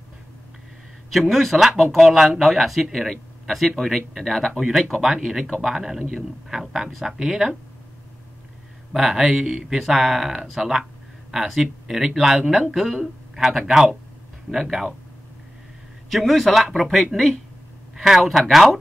ជំងឺសន្លាក់បង្កឡើងដោយអាស៊ីតអេរិកអាស៊ីតអុយរិកគេថាអុយរិកក៏បានអេរិកក៏បានអានឹងយើងហៅតាមភាសាគេណាបាទហើយភាសាសន្លាក់អាស៊ីតអេរិកឡើងហ្នឹងគឺហៅថាកោតណាកោតជំងឺសន្លាក់ប្រភេទនេះហៅថាកោត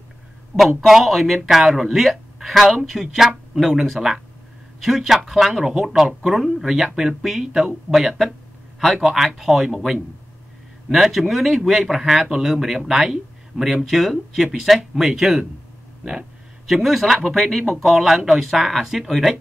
បង្កឲ្យមានការរលាកហើមឈឺចាប់នៅនឹងសន្លាក់ឈឺចាប់ខ្លាំងរហូតដល់គ្រុនរយៈពេល2ទៅ3អាទិត្យហើយក៏អាចថយមកវិញណាជំងឺនេះវាយប្រហារទៅលើម្រាមដៃម្រាមជើង ជាពិសេសមេជើងណាជំងឺសន្លាក់ប្រភេទនេះបង្កឡើងដោយសារអាស៊ីតអុយរិក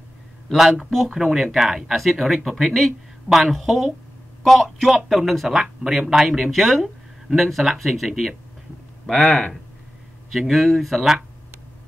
ឡើងខ្ពស់ក្នុងរាងកាយអាស៊ីតអុយរិកប្រភេទនេះបានហូរកកជាប់ទៅនឹងសន្លាក់ម្រាមដៃម្រាមជើង និងសន្លាក់ផ្សេងផ្សេងទៀតបាទ ជំងឺសន្លាក់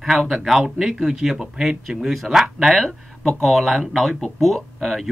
ហៅថា gout នេះគឺជាប្រភេទជំងឺសន្លាក់ដែលបង្កឡើងដោយពពួក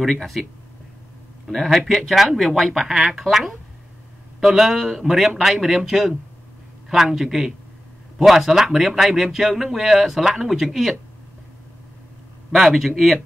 uric acid ណាហើយភាកច្រើនវាវាយប្រហារខ្លាំងទៅលើម្រាមដៃម្រាមជើង ខ្លាំងជាងគេព្រោះអាស្លាក់ម្រាមដៃម្រាមជើងហ្នឹងវាស្លាក់ហ្នឹងវាចង្អៀតបាទវាចង្អៀត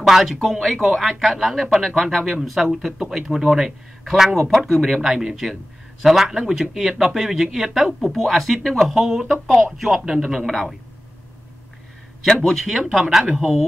ក្បាលជង្គង់អីក៏អាចកើតឡើងដែរប៉ុន្តែគ្រាន់ថាវាមិនសូវធ្វើទុកអីធ្ងន់ធ្ងរទេខ្លាំងបំផុតគឺម្រាមដៃម្រាមជើង ស្លាក់ហ្នឹងវាចង្អៀតដល់ពេលវាចង្អៀតទៅពពួកអាស៊ីតហ្នឹងវាហូរទៅកកជាប់នឹងទៅនឹងម្ដងអញ្ចឹងព្រោះឈាមធម្មតាវាហូរ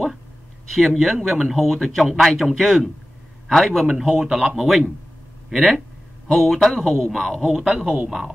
ឈាមយើងវាមិនហូរទៅចុងដៃចុងជើងហើយវាមិនហូរត្រឡប់មកវិញឃើញទេហូរទៅហូរមកហូរទៅហូរមក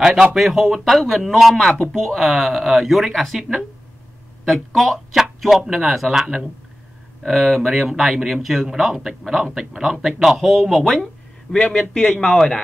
ហើយដល់ពេលហូរទៅវានាំអាពពួក uric acid ហ្នឹងទៅកកចាក់ជាប់នឹងអាសាឡាក់ហ្នឹងអឺម្រាមដៃម្រាមជើងម្ដងតិចម្ដងតិចម្ដងតិចដល់ហូរមកវិញវាមានទាញមកហើយណា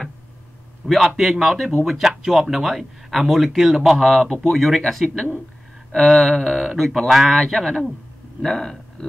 វាអត់ទាញមកទេព្រោះវាចាក់ជាប់ហ្នឹងហើយអា molecule របស់ពពួក uric acid ហ្នឹងអឺដូចបន្លាអញ្ចឹងអាហ្នឹងណា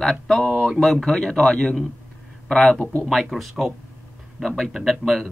ឡាតូចមើលមិនឃើញទេតោះយើង ប្រើពពួក microscope ដើម្បីពិនិត្យមើល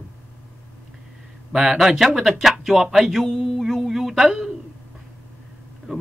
បាទដល់អញ្ចឹងវាទៅចាក់ជាប់អីយូយូយូទៅ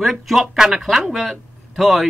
វាជាប់កាន់តែខ្លាំងវាធ្វើឲ្យ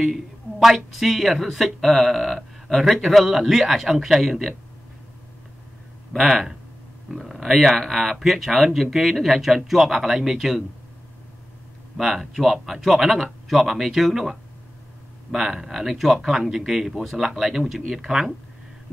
បែកស៊ីសិចអឺរិចរិលលាកអាឆ្អឹងខ្ចីហ្នឹងទៀតបាទហើយ អាអាភាកច្រើនជាងគេហ្នឹងគេច្រើនជាប់អាកន្លែងមេជើងបាទជាប់ជាប់អាហ្នឹងជាប់អាមេជើងហ្នឹងបាទអានឹងជាប់ខ្លាំងជាងគេព្រោះស្លាក់កន្លែងហ្នឹងវាចង្អៀតខ្លាំង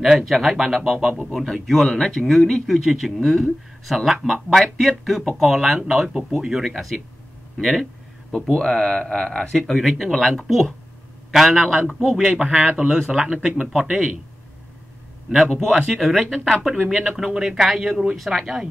ណែអញ្ចឹងហើយបានដល់បងបងប្អូនត្រូវយល់ណាជំងឺនេះគឺជាជំងឺសន្លាក់មួយបែបទៀតគឺបកកឡើងដោយពពួក uric acid ឃើញទេពពួកអាស៊ីត uric ហ្នឹងវាឡើងខ្ពស់កាលណាឡើងខ្ពស់វាយប្រហារទៅលើសន្លាក់នឹងកិច្ចមិនផុតទេ ណាពពួកអាស៊ីត uric ហ្នឹងតាមពិតវាមាននៅក្នុងរាងកាយយើងរួចស្រេចហើយ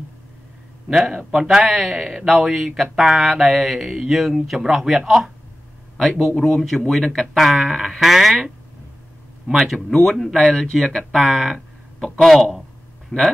ណាប៉ុន្តែដោយកត្តាដែលយើងចម្រោះវាអត់អស់ហើយបូករួមជាមួយនឹងកត្តាអាហារមួយចំនួនដែលជាកត្តាបកណា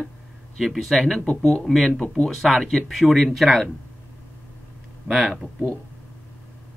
ជាពិសេសនឹងពពួកមានពពួកសារជាតិ purine ច្រើនបាទពពួក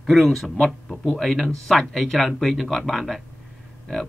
គ្រឿងសមុទ្រពពួកអីហ្នឹងសាច់អីច្រើនពេកហ្នឹងក៏អត់បានដែរ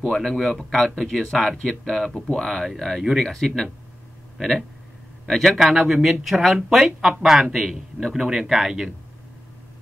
ពួកហ្នឹងវាបង្កើតទៅជាសារជាតិពពួក uric acid ហ្នឹងឃើញទេអញ្ចឹងកាលណាវាមានច្រើនពេកអត់បានទេនៅក្នុងរាងកាយយើង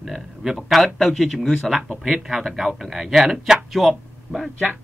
ណាវាបង្កើតទៅជាជំងឺសន្លាក់ប្រភេទខៅតកោតនឹងឯងហើយអាហ្នឹងចាក់ជាប់បាទចាក់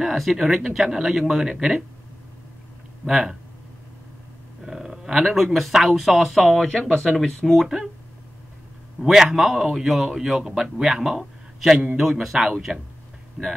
ណាអាស៊ីតអេរិកហ្នឹងចឹងឥឡូវយើងមើលនេះឃើញទេបាទអាហ្នឹងដូចម្សៅសសអញ្ចឹងបើសិនវាស្ងួតវះមកយកយកកបិតវះមកចេញដូចម្សៅអញ្ចឹងណា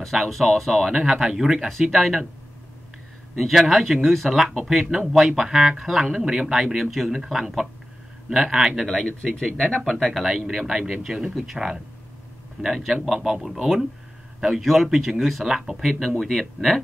ម្សៅសសអាហ្នឹងហៅថា uric acid ហើយហ្នឹងអញ្ចឹងហើយជំងឺសន្លាក់ប្រភេទហ្នឹងវាយប្រហារខ្លាំងហ្នឹងម្រាមដៃម្រាមជើងហ្នឹងខ្លាំងផុតណាអាចនៅកន្លែងផ្សេងផ្សេងដែរណាប៉ុន្តែកន្លែងម្រាមដៃម្រាមជើងហ្នឹងគឺច្រើនណាអញ្ចឹងបងបងប្អូនត្រូវយល់ពីជំងឺសន្លាក់ប្រភេទហ្នឹងមួយទៀតណា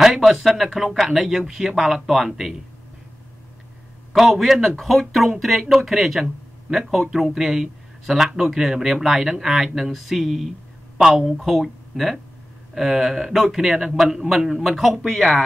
ហើយបើសិននៅក្នុងករណីយើងព្យាបាលអត់ទាន់ទេក៏វានឹងខូចទ្រង់ទ្រាយដូចគ្នាអញ្ចឹងណាខូចទ្រង់ទ្រាយសន្លាក់ដូចគ្នាម្រាមដៃហ្នឹងអាចនឹងស៊ីប៉ោងខូចណាអឺ ដូចគ្នាហ្នឹងមិនមិនមិនខុសពីអា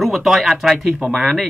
រូម៉ាតយអាត្រៃធីសប្រមាណទេ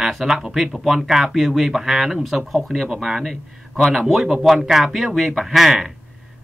អាសន្លាក់ប្រភេទប្រព័ន្ធការពារវាយបហាហ្នឹងមិនសូវខុសគ្នាប្រមាណទេគ្រាន់តែមួយប្រព័ន្ធការពារវាយបហា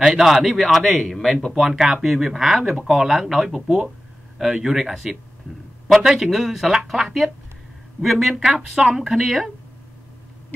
ហើយដល់នេះវាអត់ទេមិនមែនប្រព័ន្ធការពារវាបហាវាបកឡើងដោយពពួក uric acid ប៉ុន្តែជំងឺសន្លាក់ខ្លះទៀតវាមានការផ្សំគ្នា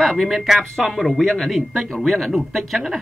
បាទវាមានការផ្សំរវាងអានេះបន្តិចរវាងអានោះបន្តិចចឹងណា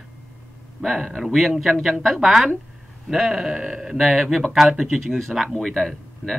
បាទរវាងចឹងចឹងទៅបាន ណាណែវាបង្កើតទៅជាជំងឺសន្លាក់មួយទៅណា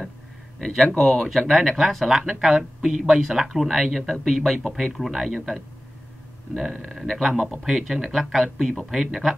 អញ្ចឹងក៏អញ្ចឹងដែរអ្នកខ្លះសន្លាក់ហ្នឹងកើត2 3សន្លាក់ខ្លួនឯងចឹងទៅ2 3ប្រភេទខ្លួនឯងចឹងទៅណាអ្នកខ្លះមកប្រភេទអញ្ចឹងអ្នកខ្លះកើត2ប្រភេទអ្នកខ្លះ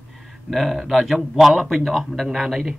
3ណាដល់អញ្ចឹងវល់ពេញទៅអស់មិនដឹងណាណីទេ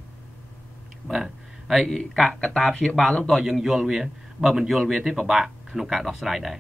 បាទហើយកកតាព្យាបាលហ្នឹងតើយើងយល់វាបើមិនយល់វាទេពិបាកក្នុងការដោះស្រាយដែរ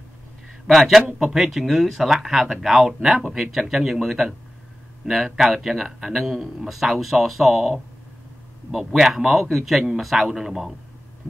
បាទអញ្ចឹងប្រភេទជំងឺសលាក់ហាលតកោតណាប្រភេទចឹងចឹងយើងមើលទៅ ណាកើតចឹងអាហ្នឹងម្សៅសសបើវះមកគឺចេញម្សៅនឹងល្មង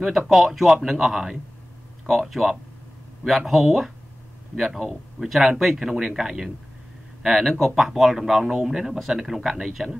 ឃវាទៅកកជាប់នឹងអស់ហើយកកជាប់វាអត់ហូរវាអត់ហូរវាច្រើនពេកក្នុងរាងកាយយើងតែហ្នឹងក៏ប៉ះពាល់តម្រងនោមដែរណាបើសិននៅក្នុងករណីអញ្ចឹង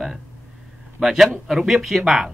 បាទបាទអញ្ចឹងរបៀបព្យាបាល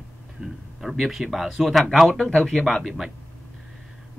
របៀបព្យាបាលសួរថាកោតហ្នឹងត្រូវព្យាបាលរបៀបម៉េច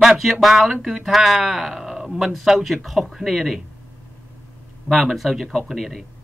បាទព្យាបាលហ្នឹងគឺថាមិនសូវជាខុសគ្នាទេបាទមិនសូវជាខុសគ្នាទេអឺ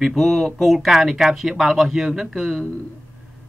ពីព្រោះគោលការណ៍នៃការព្យាបាលរបស់យើងហ្នឹងគឺ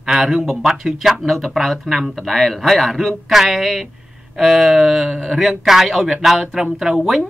អារឿងបំបត្តិឈឺចាប់នៅតែប្រើថ្នាំដដែលហើយអារឿងកែអឺរាងកាយឲ្យវាដើរត្រឹមត្រូវវិញ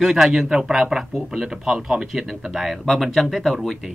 គឺថាយើងត្រូវប្រើប្រាស់ពួកផលិតផលធម្មជាតិនឹងដដែលបើមិនអញ្ចឹងទេទៅរួចទេ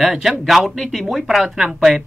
ណាអញ្ចឹងកោតនេះទី1ប្រើថ្នាំពេទ្យ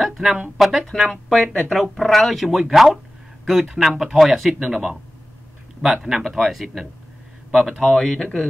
ណាថ្នាំប៉ុន្តែថ្នាំពេទ្យដែលត្រូវប្រើជាមួយកោតគឺថ្នាំបថយអាស៊ីតនឹងហ្មងបាទថ្នាំបថយអាស៊ីតនឹងបើបថយហ្នឹងគឺ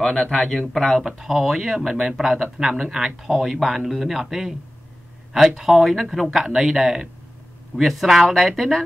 គ្រាន់តែថាយើងប្រើបថយមិនមែនប្រើតែថ្នាំនឹងអាចថយបានលឿនទេអត់ទេហើយថយហ្នឹងក្នុងករណីដែលវាស្រាលដែរទេណា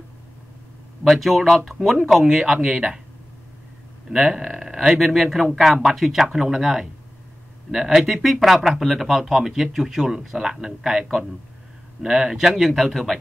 បើចូលដល់ធ្ងន់ក៏ងាយអត់ងាយដែរណាហើយវាមានក្នុងការបំបត្តិឈឺចាប់ក្នុងហ្នឹងហើយណាហើយទី2ប្រើប្រាស់ផលិតផលធម្មជាតិជួសជុលស្លាកនឹងកែកុនណាអញ្ចឹងយើងត្រូវធ្វើម៉េច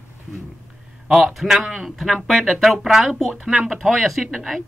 អថ្នាំថ្នាំពេទ្យដែលត្រូវប្រើពួកថ្នាំបន្ថយអាស៊ីតនឹងឯង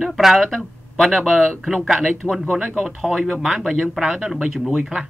ណាប្រើទៅ ប៉ុន្តែបើក្នុងករណីធ្ងន់ធ្ងន់ហ្នឹងក៏ថយវាបានបើយើងប្រើទៅដើម្បីជំនួយខ្លះ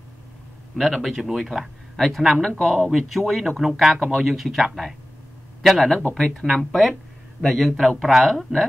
ណាដើម្បីជំនួយខ្លះហើយថ្នាំហ្នឹងក៏វាជួយនៅក្នុងការកុំឲ្យយើងឈឺចាប់ដែរអញ្ចឹងអាហ្នឹងប្រភេទថ្នាំពេទ្យដែលយើងត្រូវប្រើណា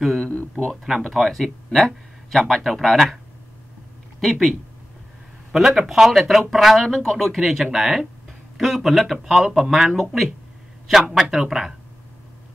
គឺពួកថ្នាំបន្ថយអាស៊ីតណាចាំបាច់ត្រូវប្រើណាទី2ផលិតផលដែលត្រូវប្រើហ្នឹងក៏ដូចគ្នាអញ្ចឹងដែរគឺផលិតផលប្រមាណមុខនេះចាំបាច់ត្រូវប្រើ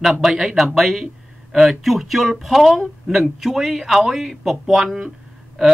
ដើម្បីអីដើម្បី ជួសជុលផងនិងជួយឲ្យប្រព័ន្ធអឺ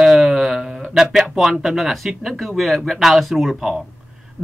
ដែលពាក់ព័ន្ធទៅនឹងអាស៊ីតហ្នឹងគឺវាវាដើរស្រួលផង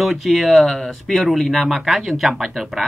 ដូចជា spirulina maca យើងចាំបាច់ត្រូវប្រើ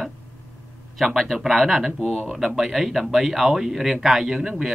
ចាំបាច់ត្រូវប្រើណាហ្នឹងព្រោះដើម្បីអីដើម្បីឲ្យរាងកាយយើងហ្នឹងវា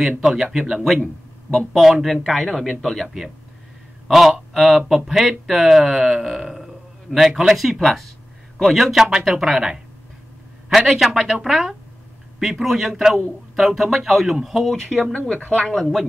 មានតុល្យភាពឡើងវិញបំពន់រាងកាយហ្នឹងឲ្យមានតុល្យភាពអូប្រភេទនៃ Colexi Plus ក៏យើងចាំបាច់ត្រូវប្រើដែរហេតុអីចាំបាច់ត្រូវប្រើ ពីព្រោះយើងត្រូវត្រូវធ្វើម៉េចឲ្យលំហូរឈាមហ្នឹងវាខ្លាំងឡើងវិញ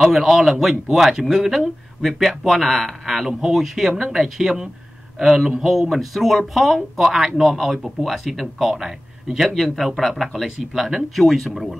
ឲ្យវាល្អឡើងវិញព្រោះអាជំងឺហ្នឹងវាពាក់ព័ន្ធអាអាលំហូរឈាមហ្នឹងដែលឈាមលំហូរមិនស្រួលផងក៏អាចនាំឲ្យពពុះអាស៊ីតនឹងកកដែរអញ្ចឹងយើងត្រូវប្រើប្រាស់ Colexi Plus ហ្នឹងជួយសម្រួល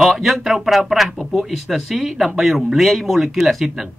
អយើងត្រូវប្រើប្រាស់ពពុះ Ester C ដើម្បីរំលាយ molecule acid ហ្នឹង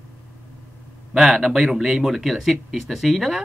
បាទដើម្បីរំលាយ molecule acid Ester C ហ្នឹងណា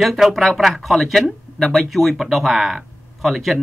យើងត្រូវប្រើប្រាស់ collagen ដើម្បីជួយបដោះអា collagen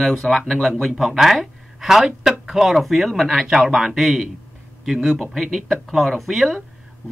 នៅស្លាកនឹងឡើងវិញផងដែរហើយទឹក chlorophyll มันអាចចោលបានទេជំងឺប្រភេទនេះទឹក chlorophyll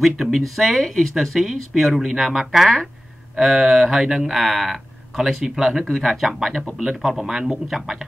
វីតាមីន C, Ester C, Spirulina maca អឺហើយនឹងអា Colexi Plus ហ្នឹងគឺថាចាំបាច់ផលិតផលប្រមាណមុខចាំបាច់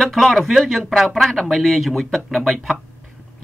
ទឹក chlorophyll យើងប្រើប្រាស់ដើម្បីលាយជាមួយទឹកដើម្បីផឹក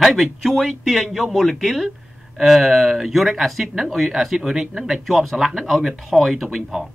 ហើយវាជួយទាញយក molecule អឺ uric acid ហ្នឹង acid uric ហ្នឹងដែលជាប់សន្លាក់ហ្នឹងឲ្យវាថយទៅវិញផង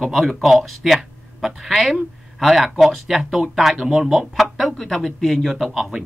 កុំឲ្យវាកកស្ទះបន្ថែមហើយអាកកស្ទះតូចតាចល្មមល្មមផឹកទៅគឺថាវាទាញយកទៅអស់វិញ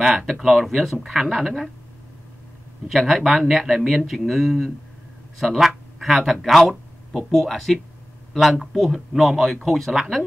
បាទទឹក chlorophyll សំខាន់ណាស់ហ្នឹងណាអញ្ចឹងហើយបានអ្នកដែលមានជំងឺសន្លាក់ហៅថាកោតពពុះអាស៊ីតឡើងខ្ពស់នាំឲ្យខូចសន្លាក់ហ្នឹង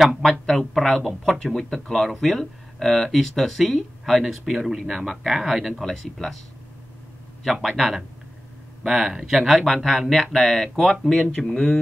ចាំបាច់ត្រូវប្រើបំផុតជាមួយទឹក chlorophyll Easter C ហើយនិង Spirulina maca ហើយនិង Colexi Plus ចាំបាច់ណាស់ហ្នឹងបាទអញ្ចឹងហើយបានថាអ្នកដែលគាត់មានជំងឺ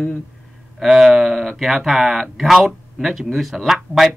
អឺគេហៅថា gout ណាជំងឺសន្លាក់បែប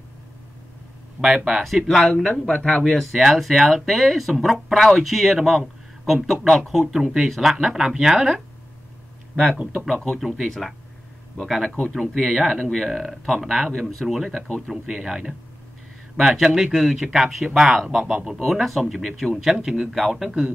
បែបអាស៊ីតឡើងហ្នឹងបើថាវាស្រាលស្រាលទេ សម្រុកប្រោឲ្យជាហ្មងកុំទុកដល់ខូចទ្រង់ទ្រាយស្លាកណាផ្ដាំផ្ញើណាបាទកុំទុកដល់ខូចទ្រង់ទ្រាយស្លាកបើកាលណាខូចទ្រង់ទ្រាយអាហ្នឹងវាធម្មតាវាមិនស្រួលទេតែខូចទ្រង់ទ្រាយហើយណាបាទអញ្ចឹងនេះគឺជាការព្យាបាលបងបងប្អូនណាសូមជម្រាបជូនអញ្ចឹងជំងឺកោតហ្នឹងគឺ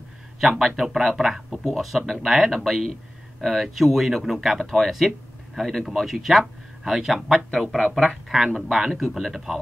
ចាំបាច់ត្រូវប្រើប្រាស់ពពុះឱសថនឹងដែរដើម្បីជួយនៅក្នុងការបន្ថយអាស៊ីតហើយនឹងកុំឲ្យឈឺចាប់ហើយចាំបាច់ត្រូវប្រើប្រាស់ខានមិនបានគឺផលិតផល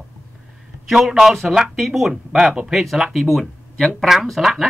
ចូលដល់ស្លាកទី4បាទប្រភេទស្លាកទី4អញ្ចឹង5ស្លាកណា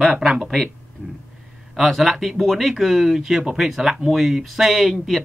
បាទ5ប្រភេទស្លាកទី4នេះគឺជាប្រភេទស្លាកមួយផ្សេងទៀត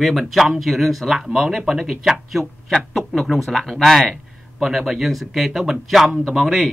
វាមិនចំជារឿងស្លាកហ្មងទេប៉ុន្តែគេចាត់ជុកចាត់ទុកនៅក្នុងស្លាកនឹងដែរប៉ុន្តែបើយើងសង្កេតទៅមិនចំត្មងទេ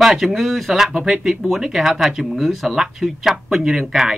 បាទជំងឺសន្លាក់ប្រភេទទី4នេះគេហៅថាជំងឺសន្លាក់ឈឺចាប់ពេញរាងកាយ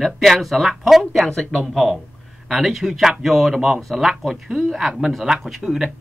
ណាទាំងសន្លាក់ផងទាំងសាច់ដុំផងអានេះឈឺចាប់យកតែហ្មងសន្លាក់ក៏ឈឺអាមិនសន្លាក់ក៏ឈឺដែរ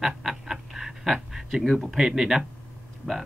ជំងឺប្រភេទនេះណាបាទ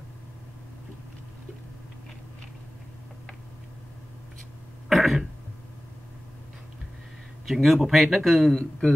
ជំងឺប្រភេទហ្នឹងគឺគឺ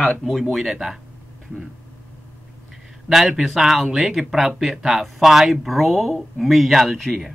កើតមួយមួយដែរតា Hmm. ដែលភាសាអង់គ្លេសគេប្រើពាក្យថា fibromyalgia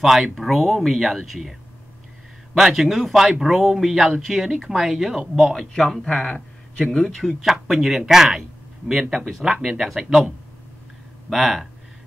fibromyalgia បាទជំងឺ fibromyalgia នេះខ្មែរយើងបកចំ ថាជំងឺឈឺចាប់ពេញរាងកាយមានទាំងពីស្លាក់មានទាំងសាច់ដុំបាទ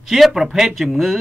ជាប្រភេទជំងឺ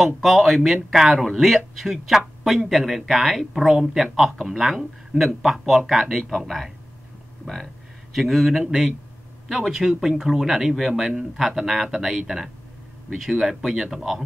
បង្កឲ្យមានការរលាកឈឺចាប់ពេញទាំងរាងកាយព្រមទាំងអស់កម្លាំងនិងប៉ះពាល់ការដេកផងដែរបាទជំងឺនឹងដេក ដល់វាឈឺពេញខ្លួនអានេះវាមិនមែនថាតណាតន័យតណាវាឈឺឲ្យពេញទាំងអស់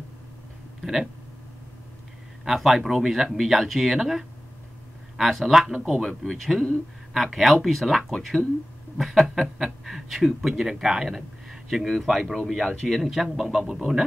ណាអា fibromyalgia ហ្នឹងណាអាសន្លាក់ហ្នឹងក៏វាឈឺអាក្រៅពីសន្លាក់ក៏ឈឺឈឺពេញរាងកាយអាហ្នឹងជំងឺ fibromyalgia ហ្នឹងអញ្ចឹងបងបងប្អូនណា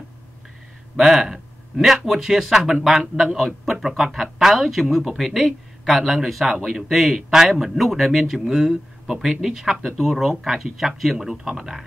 បាទអ្នកវិទ្យាសាស្ត្រមិនបានដឹងឲ្យពិតប្រាកដថាតើជំងឺប្រភេទនេះ កើតឡើងដោយសារអ្វីនោះទេតែមនុស្សដែលមានជំងឺប្រភេទនេះឆាប់ទទួលរងការឈឺចាប់ជាងមនុស្សធម្មតា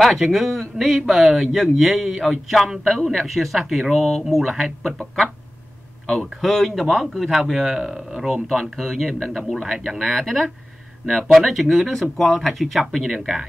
បាទជំងឺនេះបើយើងនិយាយឲ្យចំទៅអ្នកវិទ្យាសាស្ត្រគេរកមូលហេតុពិតប្រាកដអូឃើញតែហ្មងគឺថាវារមមិនតាន់ឃើញទេមិនដឹងថាមូលហេតុយ៉ាងណាទេណាណាប៉ុន្តែជំងឺនេះសម្គាល់ថាឈឺចាប់ពេញរាងកាយ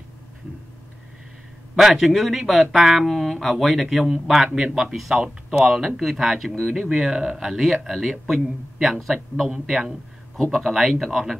បាទជំងឺនេះបើតាមអ្វីដែលខ្ញុំបាទមានបទពិសោធន៍ផ្ទាល់ហ្នឹងគឺថាជំងឺនេះវាអាលៀកអាលៀកពេញទាំងសាច់ដុំទាំងគ្រប់កន្លែងទាំងអស់ហ្នឹង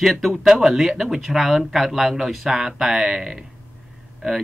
ជាទូទៅអាលៀកហ្នឹងវាច្រើនកើតឡើងដោយសារតែ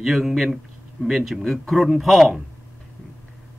យើងមានមានជំងឺគ្រុនផង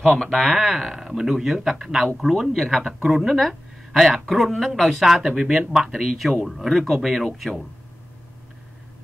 ធម្មតាមនុស្សយើងតែក្តៅខ្លួនយើងហៅថាគ្រុនណាហើយអាគ្រុនហ្នឹងដោយសារតែវាមានបាក់តេរីចូលឬក៏មេរោគចូល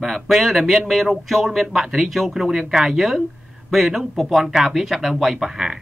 បាទពេលដែលមានមេរោគចូលមានបាក់តេរីចូលក្នុងរាងកាយយើងពេលហ្នឹងប្រព័ន្ធការពារចាប់ដើមវាយប្រហារ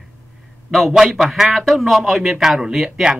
ដល់វាយប្រហារទៅនាំឲ្យមានការរលាកទាំង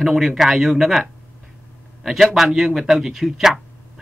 ក្នុងរាងកាយយើងហ្នឹងអញ្ចឹងបានយើងវាទៅជាឈឺចាប់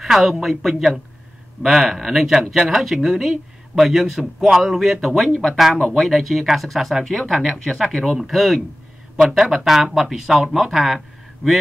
ហើមអីពេញអញ្ចឹងបាទអានឹងអញ្ចឹងអញ្ចឹងហើយជំងឺនេះបើយើងសម្គាល់វាទៅវិញបើតាមអ្វីដែលជាការសិក្សាស្រាវជ្រាវថាអ្នកវិទ្យាសាស្ត្រគេរកមិនឃើញប៉ុន្តែបើតាមបទពិសោធន៍មកថាវា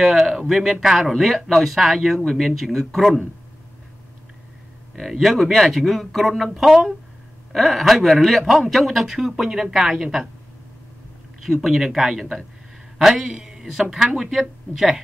វាមានការរលាកដោយសារយើងវាមានជំងឺគ្រុន យើងវាមានជំងឺគ្រុននឹងផងហើយវារលាកផងអញ្ចឹងវាទៅឈឺពេញរាងកាយអញ្ចឹងទៅឈឺពេញរាងកាយអញ្ចឹងទៅហើយសំខាន់មួយទៀតចេះ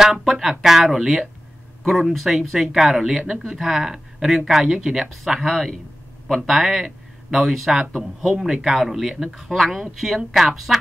តាមពិតអាការរលាកគ្រុនផ្សេងផ្សេងការរលាកហ្នឹងគឺថារាងកាយយើងជាអ្នកផ្សះហើយប៉ុន្តែដោយសារទំហំនៃការរលាកហ្នឹងខ្លាំងជាងការផ្សះ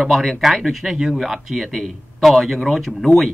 របស់រាងកាយដូច្នេះយើងវាអត់ជាទេតើយើងរកជំនួយ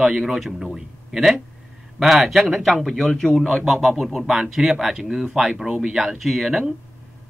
តើយើងរកជំនួយឃើញទេ បាទអញ្ចឹងហ្នឹងចង់បញ្យល់ជូនឲ្យបងបងប្អូនប្អូនបានជ្រាបអាជំងឺ fibromyalgia ហ្នឹង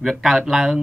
វាកើតឡើង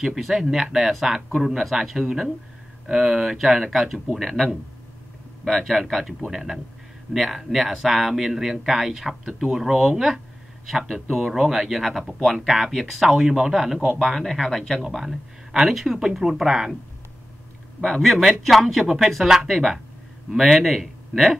ជាពិសេសអ្នកដែលអាសាគ្រុនអាសាឈឺហ្នឹងអឺច្រើនកើតចំពោះអ្នកហ្នឹងបាទច្រើនកើតចំពោះអ្នកហ្នឹងអ្នកអ្នកអាសាមានរាងកាយឆាប់ទទួលរងណាឆាប់ទទួលរងហើយយើងហៅថាប្រព័ន្ធការពារខ្សោយហ្មងទៅអាហ្នឹងក៏បានដែរហៅថាអញ្ចឹងក៏បានដែរអានេះឈឺពេញខ្លួនប្រាណបាទវាមិនមែនចំជាប្រភេទស្លាក់ទេបាទមែនទេណា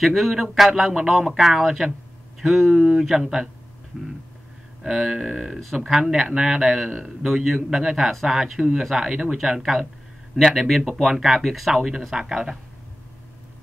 ជំងឺនឹងកើតឡើងម្ដងម្កាលអញ្ចឹងឈឺអញ្ចឹងទៅអឺសំខាន់អ្នកណាដែលដូចយើងដឹងហើយថាអាសាឈឺអាសាអីហ្នឹងវាច្រើនកើតអ្នកដែលមានប្រព័ន្ធការពារខ្សោយនឹងអាសាកើតហ្នឹង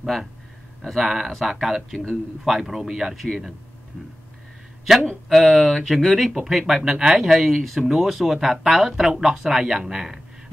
បាទអាសាអាសាកើតជំងឺ fibromyalgia ហ្នឹងចឹងអឺជំងឺនេះប្រភេទបែបហ្នឹងឯងហើយសំណួរសួរថាតើត្រូវដោះស្រាយយ៉ាងណា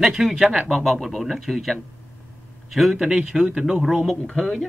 អ្នកឈឺចឹងបងបងប្អូនណាឈឺចឹងឈឺទៅនេះឈឺទៅនោះរោមុខមិនឃើញ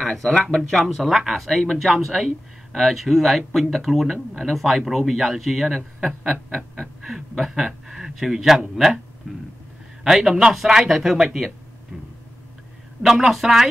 អាស្លាក់មិនចំស្លាក់អាស្អីមិនចំស្អីឈឺហើយពេញតែខ្លួនហ្នឹងអាហ្នឹង fibromyalgia ហ្នឹងបាទឈឺចឹងណាហើយដំណោះស្រាយត្រូវធ្វើម៉េចទៀតដំណោះស្រាយ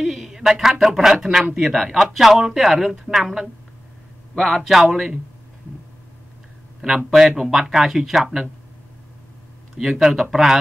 ដាច់ខាតត្រូវប្រើថ្នាំទៀតហើយអត់ចោលទេអារឿងថ្នាំហ្នឹងបាទអត់ចោលទេថ្នាំពេទ្យបំបត្តិការឈឺចាប់ហ្នឹងយើងត្រូវតែប្រើ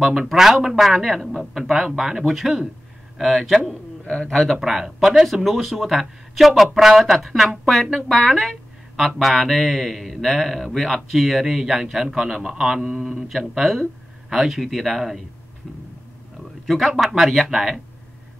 បើមិនប្រើមិនបានទេមិនប្រើមិនបានទេព្រោះឈឺអញ្ចឹង ត្រូវតែប្រើប៉ុន្តែសំណួរសួរថាចុះបើប្រើតែថ្នាំពេទ្យនឹងបានទេអត់បានទេណាវាអត់ជាទេយ៉ាងច្រើនគ្រាន់តែមកអន់អញ្ចឹងទៅហើយឈឺទៀតហើយជួនកាលបាត់មួយរយៈដែរ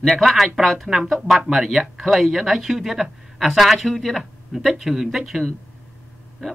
អ្នកខ្លះអាចប្រើថ្នាំទៅបាត់មួយរយៈខ្លីអញ្ចឹងហើយឈឺទៀតអាសាឈឺទៀតបន្តិចឈឺបន្តិចឈឺ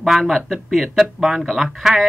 បានមួយអាទិត្យពីរអាទិត្យបានកន្លះខែ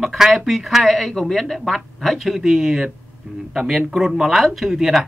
មួយខែពីរខែអីក៏មានដែរបាត់ហើយឈឺទៀតតែមានគ្រុនមកឡើងឈឺទៀតដែរ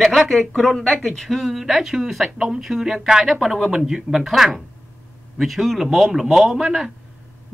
អ្នកខ្លះគេគ្រុនដែរគេឈឺដែរឈឺសាច់ដុំឈឺរាងកាយដែរប៉ុន្តែវាមិនមិនខ្លាំងវាឈឺល្មមល្មមណា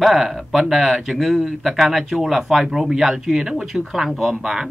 បាទប៉ុន្តែជំងឺតកាណាចូល fibromyalgia ហ្នឹងវាឈឺខ្លាំងទ្រាំបាន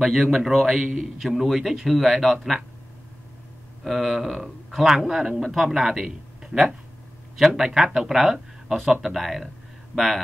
បើយើងមិនរកអីជំនួយទេឈឺឲ្យដល់ថ្នាក់អឺខ្លាំងហ្នឹងមិនធម្មតាទេណាអញ្ចឹងដាច់ខាតទៅប្រើឱសថដដែលបាទ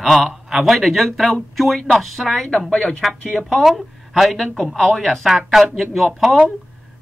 អ្វីដែលយើងត្រូវជួយដោះស្រាយដើម្បីឲ្យឆាប់ជាផង ហើយនឹងកុំឲ្យអាសាកើតញឹកញាប់ផង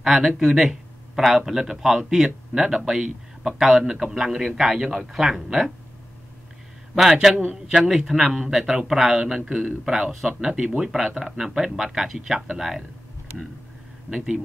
អានឹងគឺនេះប្រើផលិតផលទៀតណាដើម្បីបង្កើនកម្លាំងរាងកាយយើងឲ្យខ្លាំងណាបាទអញ្ចឹងអញ្ចឹងនេះថ្នាំដែលត្រូវប្រើហ្នឹងគឺប្រើឱសថណាទី1ប្រើថ្នាំពេទ្យបំបត្តិការឈឺចាប់ដដែលនឹងទី1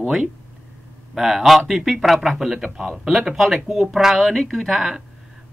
បាទអទី2ប្រើប្រាស់ផលិតផលផលិតផលដែលគួរប្រើនេះគឺថា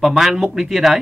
ប្រមាណមុខនេះទៀតហើយ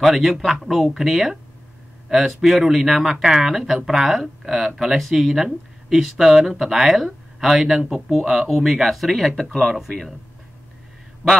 គាត់តែយើងផ្លាស់ប្ដូរគ្នា spirulina maca ហ្នឹងត្រូវប្រើ galaxy ហ្នឹង Easter ហ្នឹងដដែលហើយនឹងពពួក omega 3ហើយទឹក chlorophyll បើ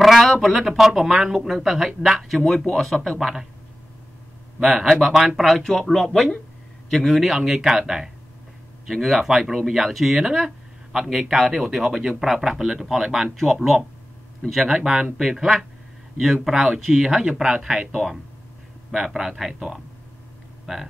ប្រើផលិតផលប្រមាណមុខហ្នឹងទៅឲ្យដាក់ជាមួយពួកអសុទ្ធទៅបាត់ហើយបាទហើយបើបានប្រើជាប់លាប់វិញជំងឺនេះអត់ងាយកើតដែរជំងឺ fibromyalgia ហ្នឹងណាអត់ងាយកើតទេឧទាហរណ៍បើយើងប្រើប្រាស់ផលិតផលឲ្យបានជាប់លាប់អញ្ចឹងហើយបានពេលខ្លះយើងប្រើឲ្យជាហើយយើងប្រើថែទាំ បាទប្រើថែទាំបាទ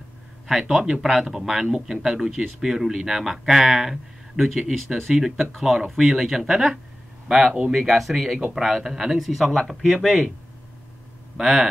ថែទាំយើងប្រើតែប្រមាណមុខចឹងទៅដូចជា spirulina maca ដូចជា Easter C ដូចទឹក chlorophyll អីចឹងទៅណាបាទ omega 3អីក៏ប្រើទៅអានឹងស៊ីសងលទ្ធភាពទេបាទ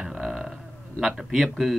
លទ្ធភាពគឺ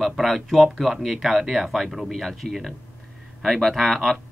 បើប្រើជាប់គឺអត់ងាយកើតទេអា fibromyalgia ហ្នឹងហើយបើថាអត់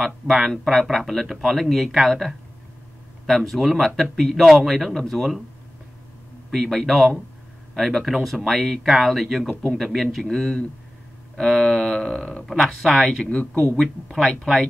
អត់បានប្រើប្រាស់ផលិតផលហ្នឹងងាយកើតណាតាមស្រួលមួយអាទិត្យ2ដងអីហ្នឹងតាមស្រួល2 3ដង ហើយបើក្នុងសម័យកាលដែលយើងកំពុងតែមានជំងឺអឺផ្ដាសាយជំងឺ Covid ប្លែកប្លែក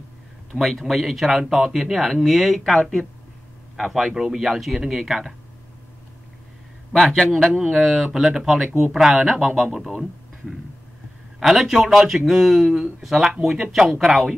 ថ្មីថ្មីអីច្រើនតទៀតនេះអានឹងងាយកើតទៀតអា fibromyalgia ហ្នឹងងាយកើតបាទអញ្ចឹងដឹងផលិតផលដែលគួរប្រើណាបងបងប្អូនឥឡូវចូលដល់ជំងឺសន្លាក់មួយទៀតចុងក្រោយ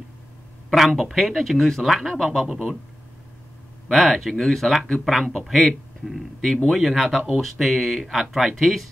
5ប្រភេទជំងឺសន្លាក់ណាបងបងប្អូនបាទជំងឺសន្លាក់គឺ5ប្រភេទ ទី1យើងហៅថា osteoarthritis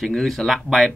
ជំងឺសន្លាក់បែប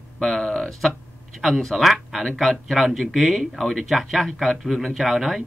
សឹកឆ្អឹងសន្លាក់អានឹងកើតច្រើនជាងគេឲ្យតែចាស់ចាស់កើតរឿងនឹងច្រើនហើយ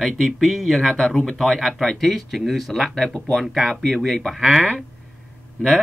ហើយទី2យើងហៅថា rheumatoid arthritis ជំងឺសន្លាក់ដែលប្រព័ន្ធការពារវាយប្រហារណា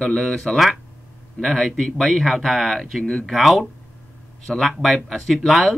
ទៅលើសន្លាក់ណាហើយទី3ហៅថាជំងឺ gout សន្លាក់បែបអាស៊ីតឡើង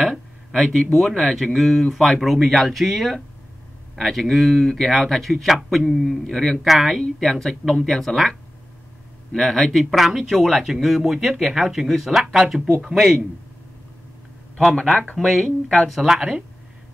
ណាហើយទី4ជំងឺ fibromyalgia អាជំងឺគេហៅថាឈឺចាប់ពេញរាងកាយទាំងសាច់ដុំទាំងសន្លាក់ណាហើយទី5នេះចូលអាជំងឺមួយទៀតគេហៅជំងឺសន្លាក់កើតចំពោះក្មេងធម្មតាក្មេងកើតសន្លាក់ទេ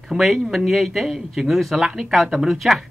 ក្មេងមិនងាយទេជំងឺសន្លាក់នេះកើតតែមនុស្សចាស់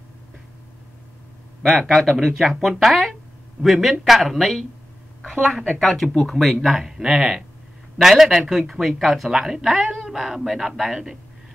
បាទកើតតែមនុស្សចាស់ប៉ុន្តែ វាមានករណីខ្លះដែលកើតចំពោះក្មេងដែរណែដែលដែលឃើញក្មេងកើតសន្លាក់នេះដែលបាទមិនអត់ដែលទេ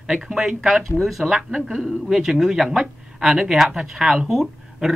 ហើយក្មេងកើតជំងឺសន្លាក់ហ្នឹងគឺវាជំងឺយ៉ាងម៉េចអាហ្នឹងគេហៅថា childhood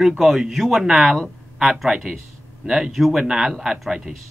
ឬក៏ juvenile arthritis ណា juvenile arthritis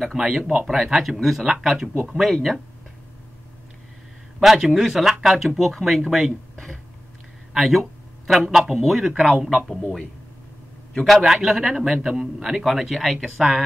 ដល់ខ្មែរយើងបកប្រែថាជំងឺសន្លាក់កើតចំពោះក្មេងណាបាទជំងឺសន្លាក់កើតចំពោះក្មេងៗអាយុត្រឹម16ឬក្រោម16ជួនកាលវាអាចលើសដែរណាមិនមែនតែអានេះគ្រាន់តែជាឯកសារ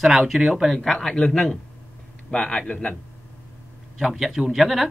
ស្រាវជ្រាវពេលកាលអាចលើសហ្នឹង បាទអាចលើសហ្នឹងចង់បញ្ជាក់ជូនអញ្ចឹងណា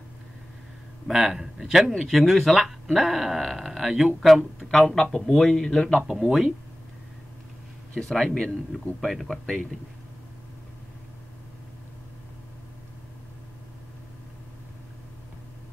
បាទអញ្ចឹងជំងឺសន្លាក់ណាអាយុក្រោមក្រោម16លើ16ជាស្រ័យមានលោកគ្រូពេទ្យគាត់ទេតិច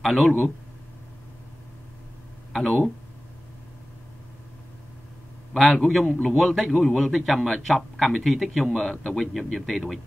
អាឡូលោកអាឡូបាទលោកខ្ញុំរវល់តិចលោករវល់តិចចាំចប់កម្មវិធីតិចខ្ញុំទៅវិញខ្ញុំយាមទេទៅវិញ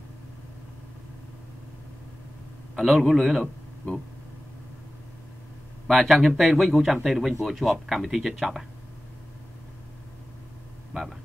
អាឡូគ្រូលឺឡូគ្រូបាទចាំខ្ញុំទេវិញគ្រូចាំទេវិញព្រោះជាប់កម្មវិធីចិត្តចប់បាទបាទ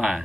បាទ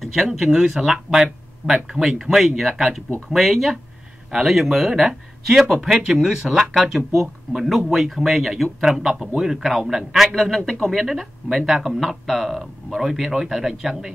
អញ្ចឹងជំងឺសន្លាក់បែបបែបក្មេងៗគេថាកើតចំពោះក្មេងណាឥឡូវយើងមើលណា ជាប្រភេទជំងឺសន្លាក់កើតចំពោះមនុស្សវ័យក្មេងអាយុត្រឹម16ឬក្រោមហ្នឹងអាចលើសហ្នឹងតិចក៏មានដែរណាមិនមែនថាកំណត់100%ត្រូវតែអញ្ចឹងទេ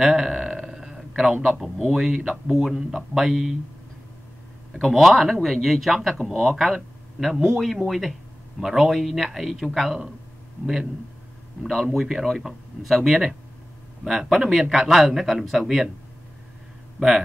ណាក្រោម16 14 13កម្រអាហ្នឹងវានិយាយចំថាកម្រកើតណាមួយមួយទេ100អ្នកអីជួនកាលមានមិនដល់1%ផងមិនសូវមានទេបាទប៉ុន្តែមានកើតឡើងណាក៏មិនសូវមានបាទ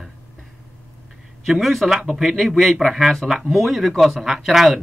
ជំងឺសន្លាក់ប្រភេទនេះវាយប្រហារសន្លាក់មួយឬក៏សន្លាក់ច្រើន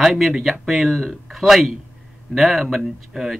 ហើយមានរយៈពេលខ្លីណាមិន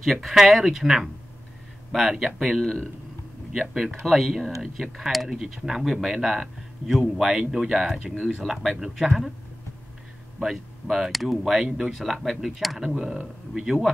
ជាខែឬឆ្នាំបាទរយៈពេលរយៈពេលខ្លីជាខែឬជាឆ្នាំវាមិនមែនថាយូរវែងដូចជំងឺសន្លាក់បែបមនុស្សចាស់ណាបើបើយូរវែងដូចសន្លាក់បែបមនុស្សចាស់ហ្នឹងវាវាយូរ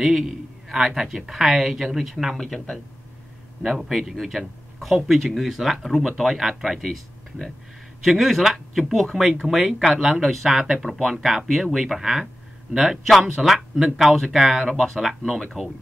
នេះអាចថាជាខែអញ្ចឹងឬឆ្នាំអីចឹងទៅនៅប្រភេទជំងឺអញ្ចឹងខុសពីជំងឺសន្លាក់ rheumatoid arthritis ណាជំងឺសន្លាក់ចំពោះក្មេងៗកើតឡើងដោយសារតែប្រព័ន្ធការពារវ័យប្រហារណាចំសន្លាក់និងកោសិការបស់សន្លាក់នាំឲ្យខូច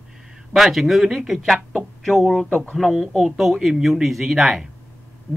បាទជំងឺនេះគេចាត់ទុកចូលទៅក្នុង autoimmune disease ដែរ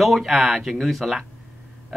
ដូចអាជំងឺសន្លាក់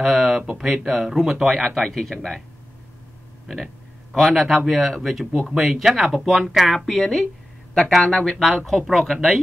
អឺប្រភេទ rheumatoid arthritis ចឹងដែរឃើញទេគ្រាន់តែថាវាវាចំពោះក្មេងអញ្ចឹងអាប្រព័ន្ធការពារនេះតើកាលណាវាដើរខុសប្រក្រតី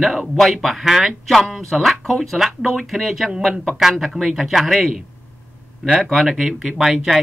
ណាវ័យបហាចំស្លាក់ខូចស្លាក់ដូចគ្នាអញ្ចឹងមិនប្រកាន់ថាក្មេងថាចាស់ទេណាគ្រាន់តែគេគេបែងចែក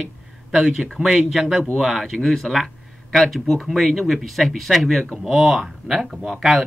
ទៅជាក្មេងអញ្ចឹងទៅព្រោះជំងឺស្លាក់កើតចំពោះក្មេងហ្នឹងវាពិសេសពិសេសវាកំរណាកំរកើត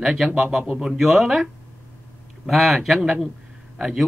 ណាអញ្ចឹងបងបងប្អូនយល់ណាបាទអញ្ចឹងនឹងអាយុ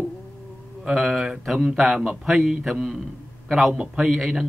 អឺត្រឹមតែ20ត្រឹមក្រោម20អីហ្នឹង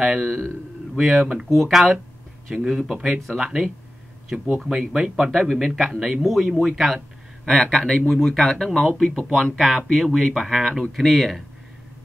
ដែលវាមិនគួរកើតជំងឺប្រភេទស្លាក់នេះ ចំពោះក្មេងៗប៉ុន្តែវាមានករណីមួយមួយកើតហើយអាករណីមួយមួយកើតហ្នឹងមកពីប្រព័ន្ធការពារវាយប្រហារដូចគ្នា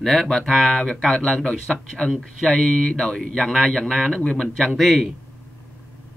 ណាបើថាវាកើតឡើងដោយសឹកឆ្អឹងខ្ចីដោយយ៉ាងណាយ៉ាងណាហ្នឹងវាមិនចឹងទេ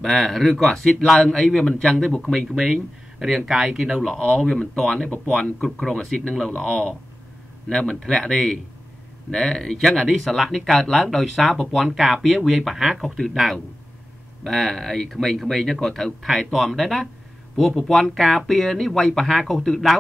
បាទឬក៏អាស៊ីតឡើងអីវាមិនចឹងទេព្រោះក្មេងៗរាងកាយគេនៅល្អវាមិនតាន់ទេប្រព័ន្ធគ្រប់គ្រងអាស៊ីតនឹងនៅល្អណាមិនធ្លាក់ទេណាអញ្ចឹងអានេះសន្លាក់នេះកើតឡើងដោយសារប្រព័ន្ធការពារវាយប្រហារខុសទិសដៅ បាទហើយក្មេងៗហ្នឹងក៏ត្រូវថែទាំដែរណាព្រោះប្រព័ន្ធការពារនេះវាយប្រហារខុសទិសដៅ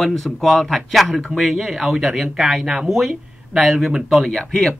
មិនសម្គាល់ថាចាស់ឬក្មេងទេឲ្យតែរាងកាយណាមួយ ដែលវាមិនតលយៈភាព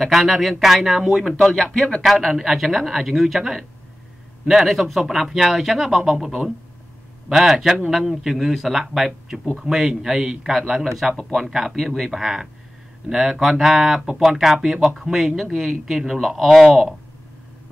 តែកាលណារាងកាយណាមួយមិនតលយៈភាពវាកើតអាចឹងអាជំងឺចឹងហ្នឹងនេះអានេះសូមសូមផ្ដាំផ្ញើអញ្ចឹងបងបងប្អូនបាទអញ្ចឹងនឹងជំងឺសន្លាក់បែបចំពោះក្មេងហើយកើតឡើងដោយសារប្រព័ន្ធការពារវាយប្រហារណាគាត់ថាប្រព័ន្ធការពាររបស់ក្មេងហ្នឹងគេគេនៅល្អ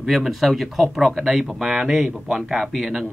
វាមិនសូវជាខុសប្រក្តីប្រមាណទេប្រព័ន្ធការពារហ្នឹង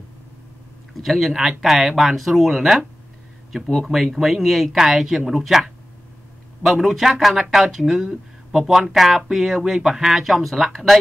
អញ្ចឹងយើងអាចកែបានស្រួលណាចំពោះក្មេងៗងាយកែជាងមនុស្សចាស់បើមនុស្សចាស់កាលណាកើតជំងឺប្រព័ន្ធការពារវាយប្រហារចំស្លាក់ក្តី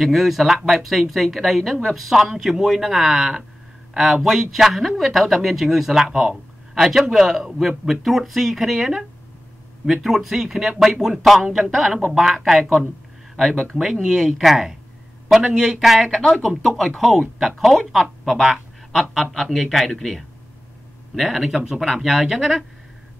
ជំងឺស្លាក់បែបផ្សេងផ្សេងក្តីហ្នឹងវាផ្សំជាមួយនឹងអាវ័យចាស់ហ្នឹងវាត្រូវតែមានជំងឺស្លាក់ផងអញ្ចឹងវាវាត្រួតស៊ីគ្នាណាវាត្រួតស៊ីគ្នា3 4តង់អញ្ចឹងទៅអាហ្នឹងពិបាកកែកុនហើយបើក្មេងងាយកែ ប៉ុន្តែងាយកែក៏ដោយកុំទុកឲ្យខូចតែខូចអត់ពិបាកអត់អត់អត់ងាយកែដូចគ្នាណាអានេះខ្ញុំសូមផ្ដាំផ្ញើអញ្ចឹងណា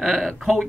អឺខូច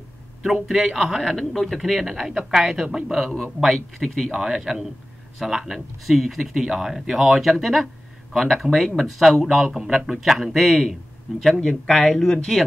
ត្រង់ទ្រាយអស់ហើយអានឹងដូចតែគ្នាហ្នឹងឯងទៅកែធ្វើម៉េចបើបែកខ្ទេចខ្ទីអស់ហើយឆ្អឹងស្លាក់ហ្នឹងស៊ីខ្ទេចខ្ទីអស់ហើយឧទាហរណ៍អញ្ចឹងទេណាគ្រាន់តែក្មេងមិនសូវដល់កម្រិតដូចចាស់ហ្នឹងទេអញ្ចឹងយើងកែលឿនជាង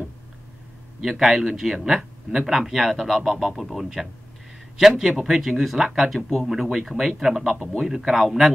យើងកែលឿនជាងណានឹងផ្ដាំផ្ញើទៅដល់បងបងប្អូនអញ្ចឹងអញ្ចឹងជាប្រភេទជំងឺស្លាក់កើតចំពោះមនុស្សវ័យក្មេងត្រឹម16ឬក្រោមហ្នឹង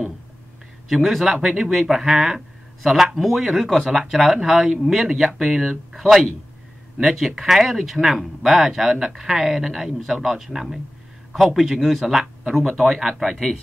ជំងឺស្លាក់ប្រភេទនេះវាយប្រហារស្លាក់មួយឬក៏ស្លាក់ច្រើនហើយមានរយៈពេលខ្លីនៅជាខែឬឆ្នាំ បាទច្រើនតែខែហ្នឹងឯងមិនសូវដល់ឆ្នាំទេខុសពីជំងឺស្លាក់ rheumatoid arthritis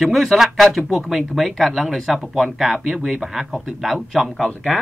ជំងឺស្លាក់កើតចំពោះក្មេងៗកើតឡើងដោយសារប្រព័ន្ធការពារវាយប្រហារខុសទិសដៅចំកោសិកា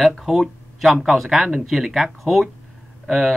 នៅខូចចំកោសិកានិងជាលិកាខូច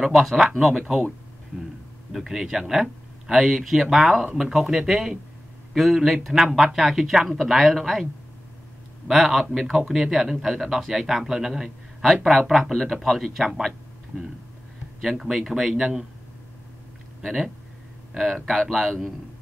របស់ស្លាក់នាំឲ្យខូចដូចគ្នាអញ្ចឹងណា ហើយព្យាបាលមិនខុសគ្នាទេ គឺលេបថ្នាំបាត់ចាជាចាំដដែលនឹងឯងបាទអត់មានខុសគ្នាទេអានឹងត្រូវតែដោះស្រាយតាមផ្លូវហ្នឹងហើយហើយប្រើប្រាស់ផលិតផលជាចាំបាច់អញ្ចឹងក្មេងៗហ្នឹងឃើញទេកើតឡើង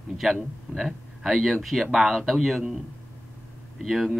អញ្ចឹងណាហើយយើងព្យាបាលទៅយើងយើង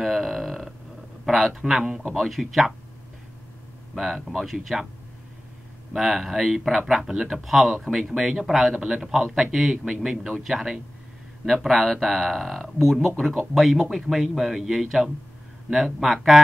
ប្រើថ្នាំកុំឲ្យឈឺចាប់បាទកុំឲ្យឈឺចាប់ បាទហើយប្រើប្រាស់ផលិតផលក្មេងៗប្រើតែផលិតផលតិចទេក្មេងៗមិនដូចចាស់ទេនៅប្រើតែ4មុខឬក៏3មុខឯក្មេងបើនិយាយចំណាម៉ាកា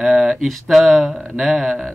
អឺ Easter ណា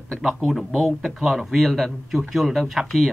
ទឹកដោះគោដំបងទឹក chlorophyll ទៅជួសជុលទៅឆាប់ជា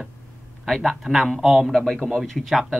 ហើយដាក់ថ្នាំអមដើម្បីកុំឲ្យវាឈឺចាប់ទៅ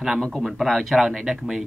ថ្នាំហ្នឹងក៏មិនប្រើច្រើនអីដែរក្មេង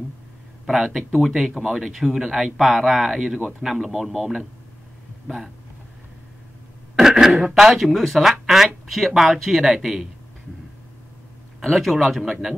ប្រើតិចតួចទេកុំឲ្យតែឈឺនឹងឯងប៉ារ៉ាអីឬក៏ថ្នាំល្មមល្មមហ្នឹងបាទ តើជំងឺស្លាក់អាចព្យាបាលជាដែរទេឥឡូវចូលដល់ចំណុចហ្នឹង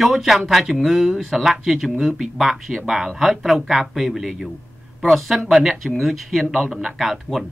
ចូលចាំថាជំងឺស្លាក់ជាជំងឺពិបាកព្យាបាលហើយត្រូវការពេលវេលាយូរប្រសិនបើអ្នកជំងឺឈានដល់ដំណាក់កាលធ្ងន់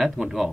ណាធ្ងន់ធ្ងរ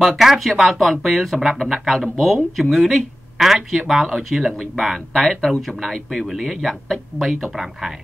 បើការព្យាបាលតាន់ពេលសម្រាប់ដំណាក់កាលដំបូងជំងឺនេះអាចព្យាបាលឲ្យជាឡើងវិញបាន តែត្រូវចំណាយពេលវេលាយ៉ាងតិច3ទៅ5ខែ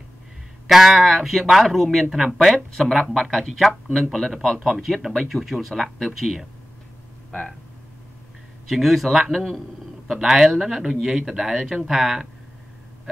ការព្យាបាលរួមមានថ្នាំពេទ្យសម្រាប់បំបត្តិការជីចាប់និងផលិតផលធម្មជាតិដើម្បីជួសជុលសន្លាក់ទើបជាបាទជំងឺសន្លាក់ហ្នឹងដដែលហ្នឹងដូចនិយាយដដែលអញ្ចឹងថា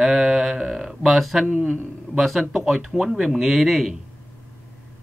អឺបើសិនបើសិនទុកឲ្យធ្ងន់វាមិនងាយទេ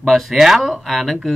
បើស្រាលអាហ្នឹងគឺ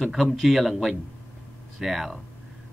សង្ឃឹមជាឡើងវិញស្រាល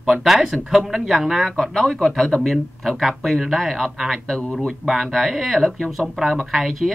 ប៉ុន្តែសង្ឃឹមហ្នឹងយ៉ាងណាក៏ដោយក៏ត្រូវតែមានត្រូវការពេលដែរអត់អាចទៅរួចបានថាអេឥឡូវខ្ញុំសុំប្រើមួយខែជា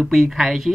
ឬ2ខែជា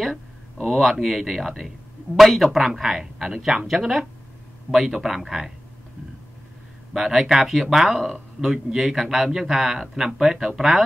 អូអត់ងាយទេអត់ទេ3ទៅ5ខែអានឹងចាំអញ្ចឹងណា3ទៅ5ខែបាទហើយការព្យាបាលដូចនិយាយខាងដើមអញ្ចឹងថាថ្នាំពេទ្យត្រូវប្រើ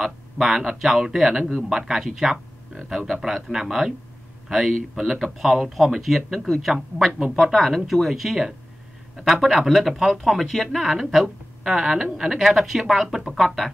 អត់បានអត់ចោលទេអាហ្នឹងគឺបំបត្តិការឈឺចាប់ត្រូវតែប្រើថ្នាំហើយហើយផលិតផលធម្មជាតិហ្នឹងគឺចាំបាច់បំផុតអាហ្នឹងជួយឲ្យជាតាមពិតអាផលិតផលធម្មជាតិណាអាហ្នឹងត្រូវអាហ្នឹងអាហ្នឹងគេហៅថាព្យាបាលពិតប្រកបតា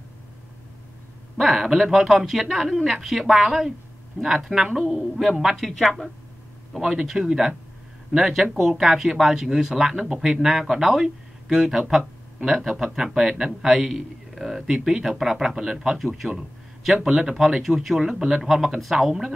បាទផលិតផលធម្មជាតិណាហ្នឹងអ្នកព្យាបាលហើយណាឆ្នាំនោះវាបំបត្តិឈឺចាប់កុំឲ្យតែឈឺតាណាអញ្ចឹងគោលការណ៍ព្យាបាលជំងឺសន្លាក់ហ្នឹងប្រភេទណាក៏ដោយគឺត្រូវផឹកណាត្រូវផឹកថ្នាំពេទ្យហ្នឹងហើយទី2ត្រូវប្រើប្រាស់ផលិតផលជួសជុលអញ្ចឹងផលិតផលដែលជួសជុលហ្នឹងផលិតផលមកកន្សោមហ្នឹង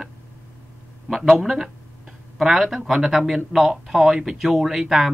មកដុំហ្នឹងប្រើទៅគ្រាន់តែថាមានដកថយបញ្ចូលអីតាម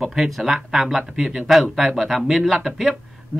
ប្រភេទសលាក់តាមលទ្ធភាពអញ្ចឹងទៅ តែបើថាមានលទ្ធភាព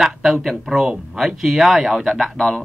ដាក់ទៅទាំងព្រមហើយជាហើយឲ្យតែដាក់ដល់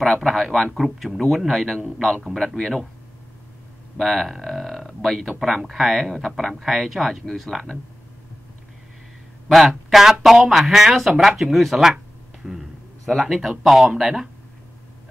ប្រើប្រាស់ឲ្យបានគ្រប់ចំនួនហើយនឹងដល់កម្រិតវានោះបាទ3ទៅ5ខែថា5ខែចុះអាជំងឺស្លាក់ហ្នឹងបាទការតមអាហារសម្រាប់ជំងឺស្លាក់ស្លាក់នេះត្រូវតមដែរណា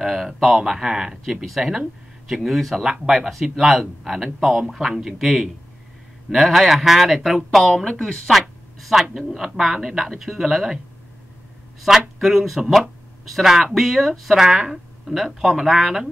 អឺតមអាហារជាពិសេសហ្នឹងជំងឺស្លាក់បែបអាស៊ីតឡើងអាហ្នឹងតមខ្លាំងជាងគេណាហើយអាហារដែលត្រូវតមហ្នឹងគឺសាច់សាច់ហ្នឹងអត់បានទេដាក់ទៅឈឺឥឡូវហើយសាច់គ្រឿងសមុទ្រ ស្រាបៀស្រាណាធម្មតាហ្នឹង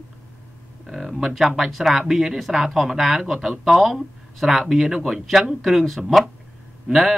មិនចាំបាច់ស្រាបៀទេស្រាធម្មតាហ្នឹងក៏ត្រូវតមស្រាបៀហ្នឹងក៏អញ្ចឹងគ្រឿងសមុទ្រណា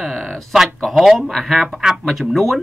សាច់ក្រហមអាហារផ្អាប់មួយចំនួន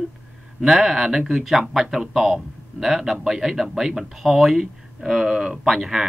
ណាអាហ្នឹងគឺចាំបាច់ត្រូវតមណាដើម្បីអីដើម្បីបន្ថយអឺបញ្ហា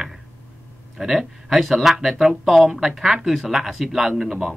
ឃើញទេហើយសលាក់ដែលត្រូវតមដាច់ខាតគឺសលាក់អាស៊ីតឡើងនឹងហ្មង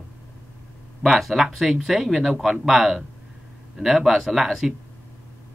បាទសលាក់ផ្សេងផ្សេងវានៅគ្រាន់បើណាបាទសលាក់អាស៊ីត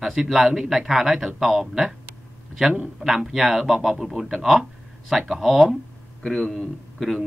អាស៊ីតឡើងនេះដាច់ខាតហើយត្រូវតមណាអញ្ចឹងផ្ដាំផ្ញើបងបងប្អូនទាំងអស់សាច់ក្រហមគ្រឿងគ្រឿង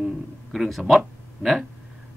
គ្រឿងសមុទ្រណា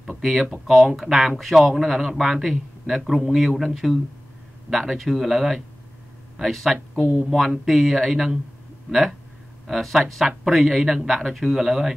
បកាបកងក្តាមខ្យងហ្នឹងអាហ្នឹងអត់បានទេណាគ្រុំងាវហ្នឹងឈឺដាក់ទៅឈឺឥឡូវហើយហើយសាច់គូមន់ទាអីហ្នឹងណាសាច់សัตว์ព្រៃអីហ្នឹងដាក់ទៅឈឺឥឡូវហើយ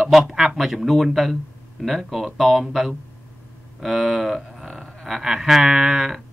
របស់ផ្អាប់មួយចំនួនទៅណាក៏តមទៅអឺអាហារ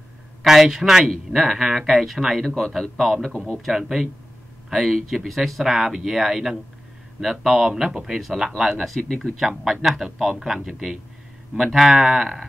កែច្នៃណាអាហារកែច្នៃហ្នឹងក៏ត្រូវតមទៅកុំហូបច្រើនពេកហើយជាពិសេសស្រាវិយាអីហ្នឹងណាតមណាប្រភេទសលាក់ឡើងអាស៊ីតនេះគឺចាំបាច់ណាស់ទៅតមខ្លាំងជាងគេមិនថា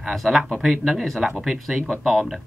អាសលាក់ប្រភេទហ្នឹងឯងសលាក់ប្រភេទផ្សេងក៏តមដែរ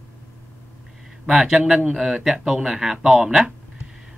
បាទអញ្ចឹងនឹងតាក់តងនឹងអាហារតមណា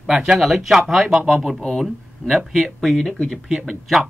បាទអញ្ចឹងឥឡូវចប់ហើយបងបងប្អូនណាភាគ2នេះគឺជាភាគបញ្ចប់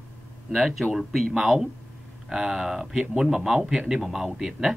ណាចូល2ម៉ោងអឺភាគមុន1ម៉ោងភាគនេះ1ម៉ោងទៀតណា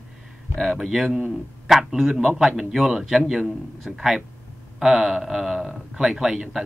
បើយើង កាត់លឿនហ្មងខ្លាចមិនយល់អញ្ចឹងយើងសង្ខេបអឺអឺខ្លីៗអញ្ចឹងទៅ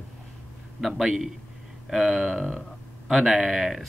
ដើម្បីអឺអឺណែ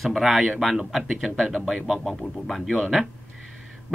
សម្រាយឲ្យបានលំអិតតិចចឹងទៅដើម្បីបងបងប្អូនបានយល់ណា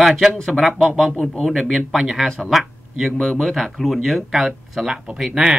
បាទអញ្ចឹងសម្រាប់បងបងប្អូនដែលមានបញ្ហាសន្លាក់យើងមើលមើលថាខ្លួនយើងកើតសន្លាក់ប្រភេទណា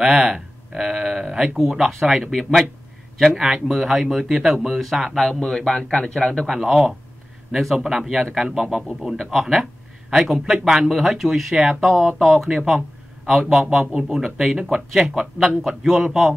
បាទអឺហើយគួរដោះស្រាយរបៀបម៉េចអញ្ចឹងអាចមើលឲ្យមើលទៀតទៅមើលសារដើមមើលឲ្យបានកាន់តែច្រើនទៅកាន់ល្អនឹងសូមផ្ដាំផ្ញើទៅកាន់បងបងប្អូនទាំងអស់ណា ហើយកុំភ្លេចបានមើលឲ្យជួយ share តតគ្នាផងឲ្យបងបងប្អូនប្អូនដទៃហ្នឹងគាត់ចេះគាត់ដឹងគាត់យល់ផង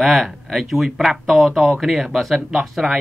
បាទហើយជួយប្រាប់តតគ្នាបើសិនដោះស្រាយ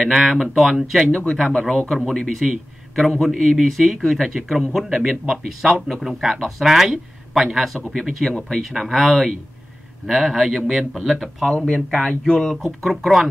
ឯណាមិនទាន់ចេញនោះគឺថាមករកក្រុមហ៊ុន EBC ក្រុមហ៊ុន EBC គឺថាជាក្រុមហ៊ុនដែលមានបទពិសោធន៍នៅក្នុងការដោះស្រាយបញ្ហាសុខភាពនេះជាង20ឆ្នាំហើយណាហើយយើងមានផលិតផលមានការយល់គ្រប់គ្រប់គ្រាន់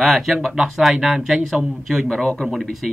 បាទអញ្ចឹងបើដោះស្រាយណាមិនចេញសូមអញ្ជើញមករកក្រុមហ៊ុន EBC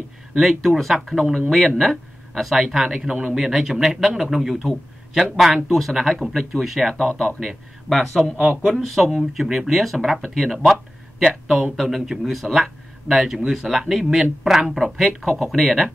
លេខទូរស័ព្ទក្នុងនឹងមានណាអាស័យដ្ឋានអីក្នុងនឹងមានហើយចំណេះដឹងនៅក្នុង YouTube អញ្ចឹងបានទស្សនាឲ្យកុំភ្លេចជួយ share តតគ្នាបាទសូមអរគុណសូមជម្រាបលាសម្រាប់ប្រធានបទតាក់ទងទៅនឹងជំងឺសន្លាក់ដែលជំងឺសន្លាក់នេះមាន5ប្រភេទខុសៗគ្នាណា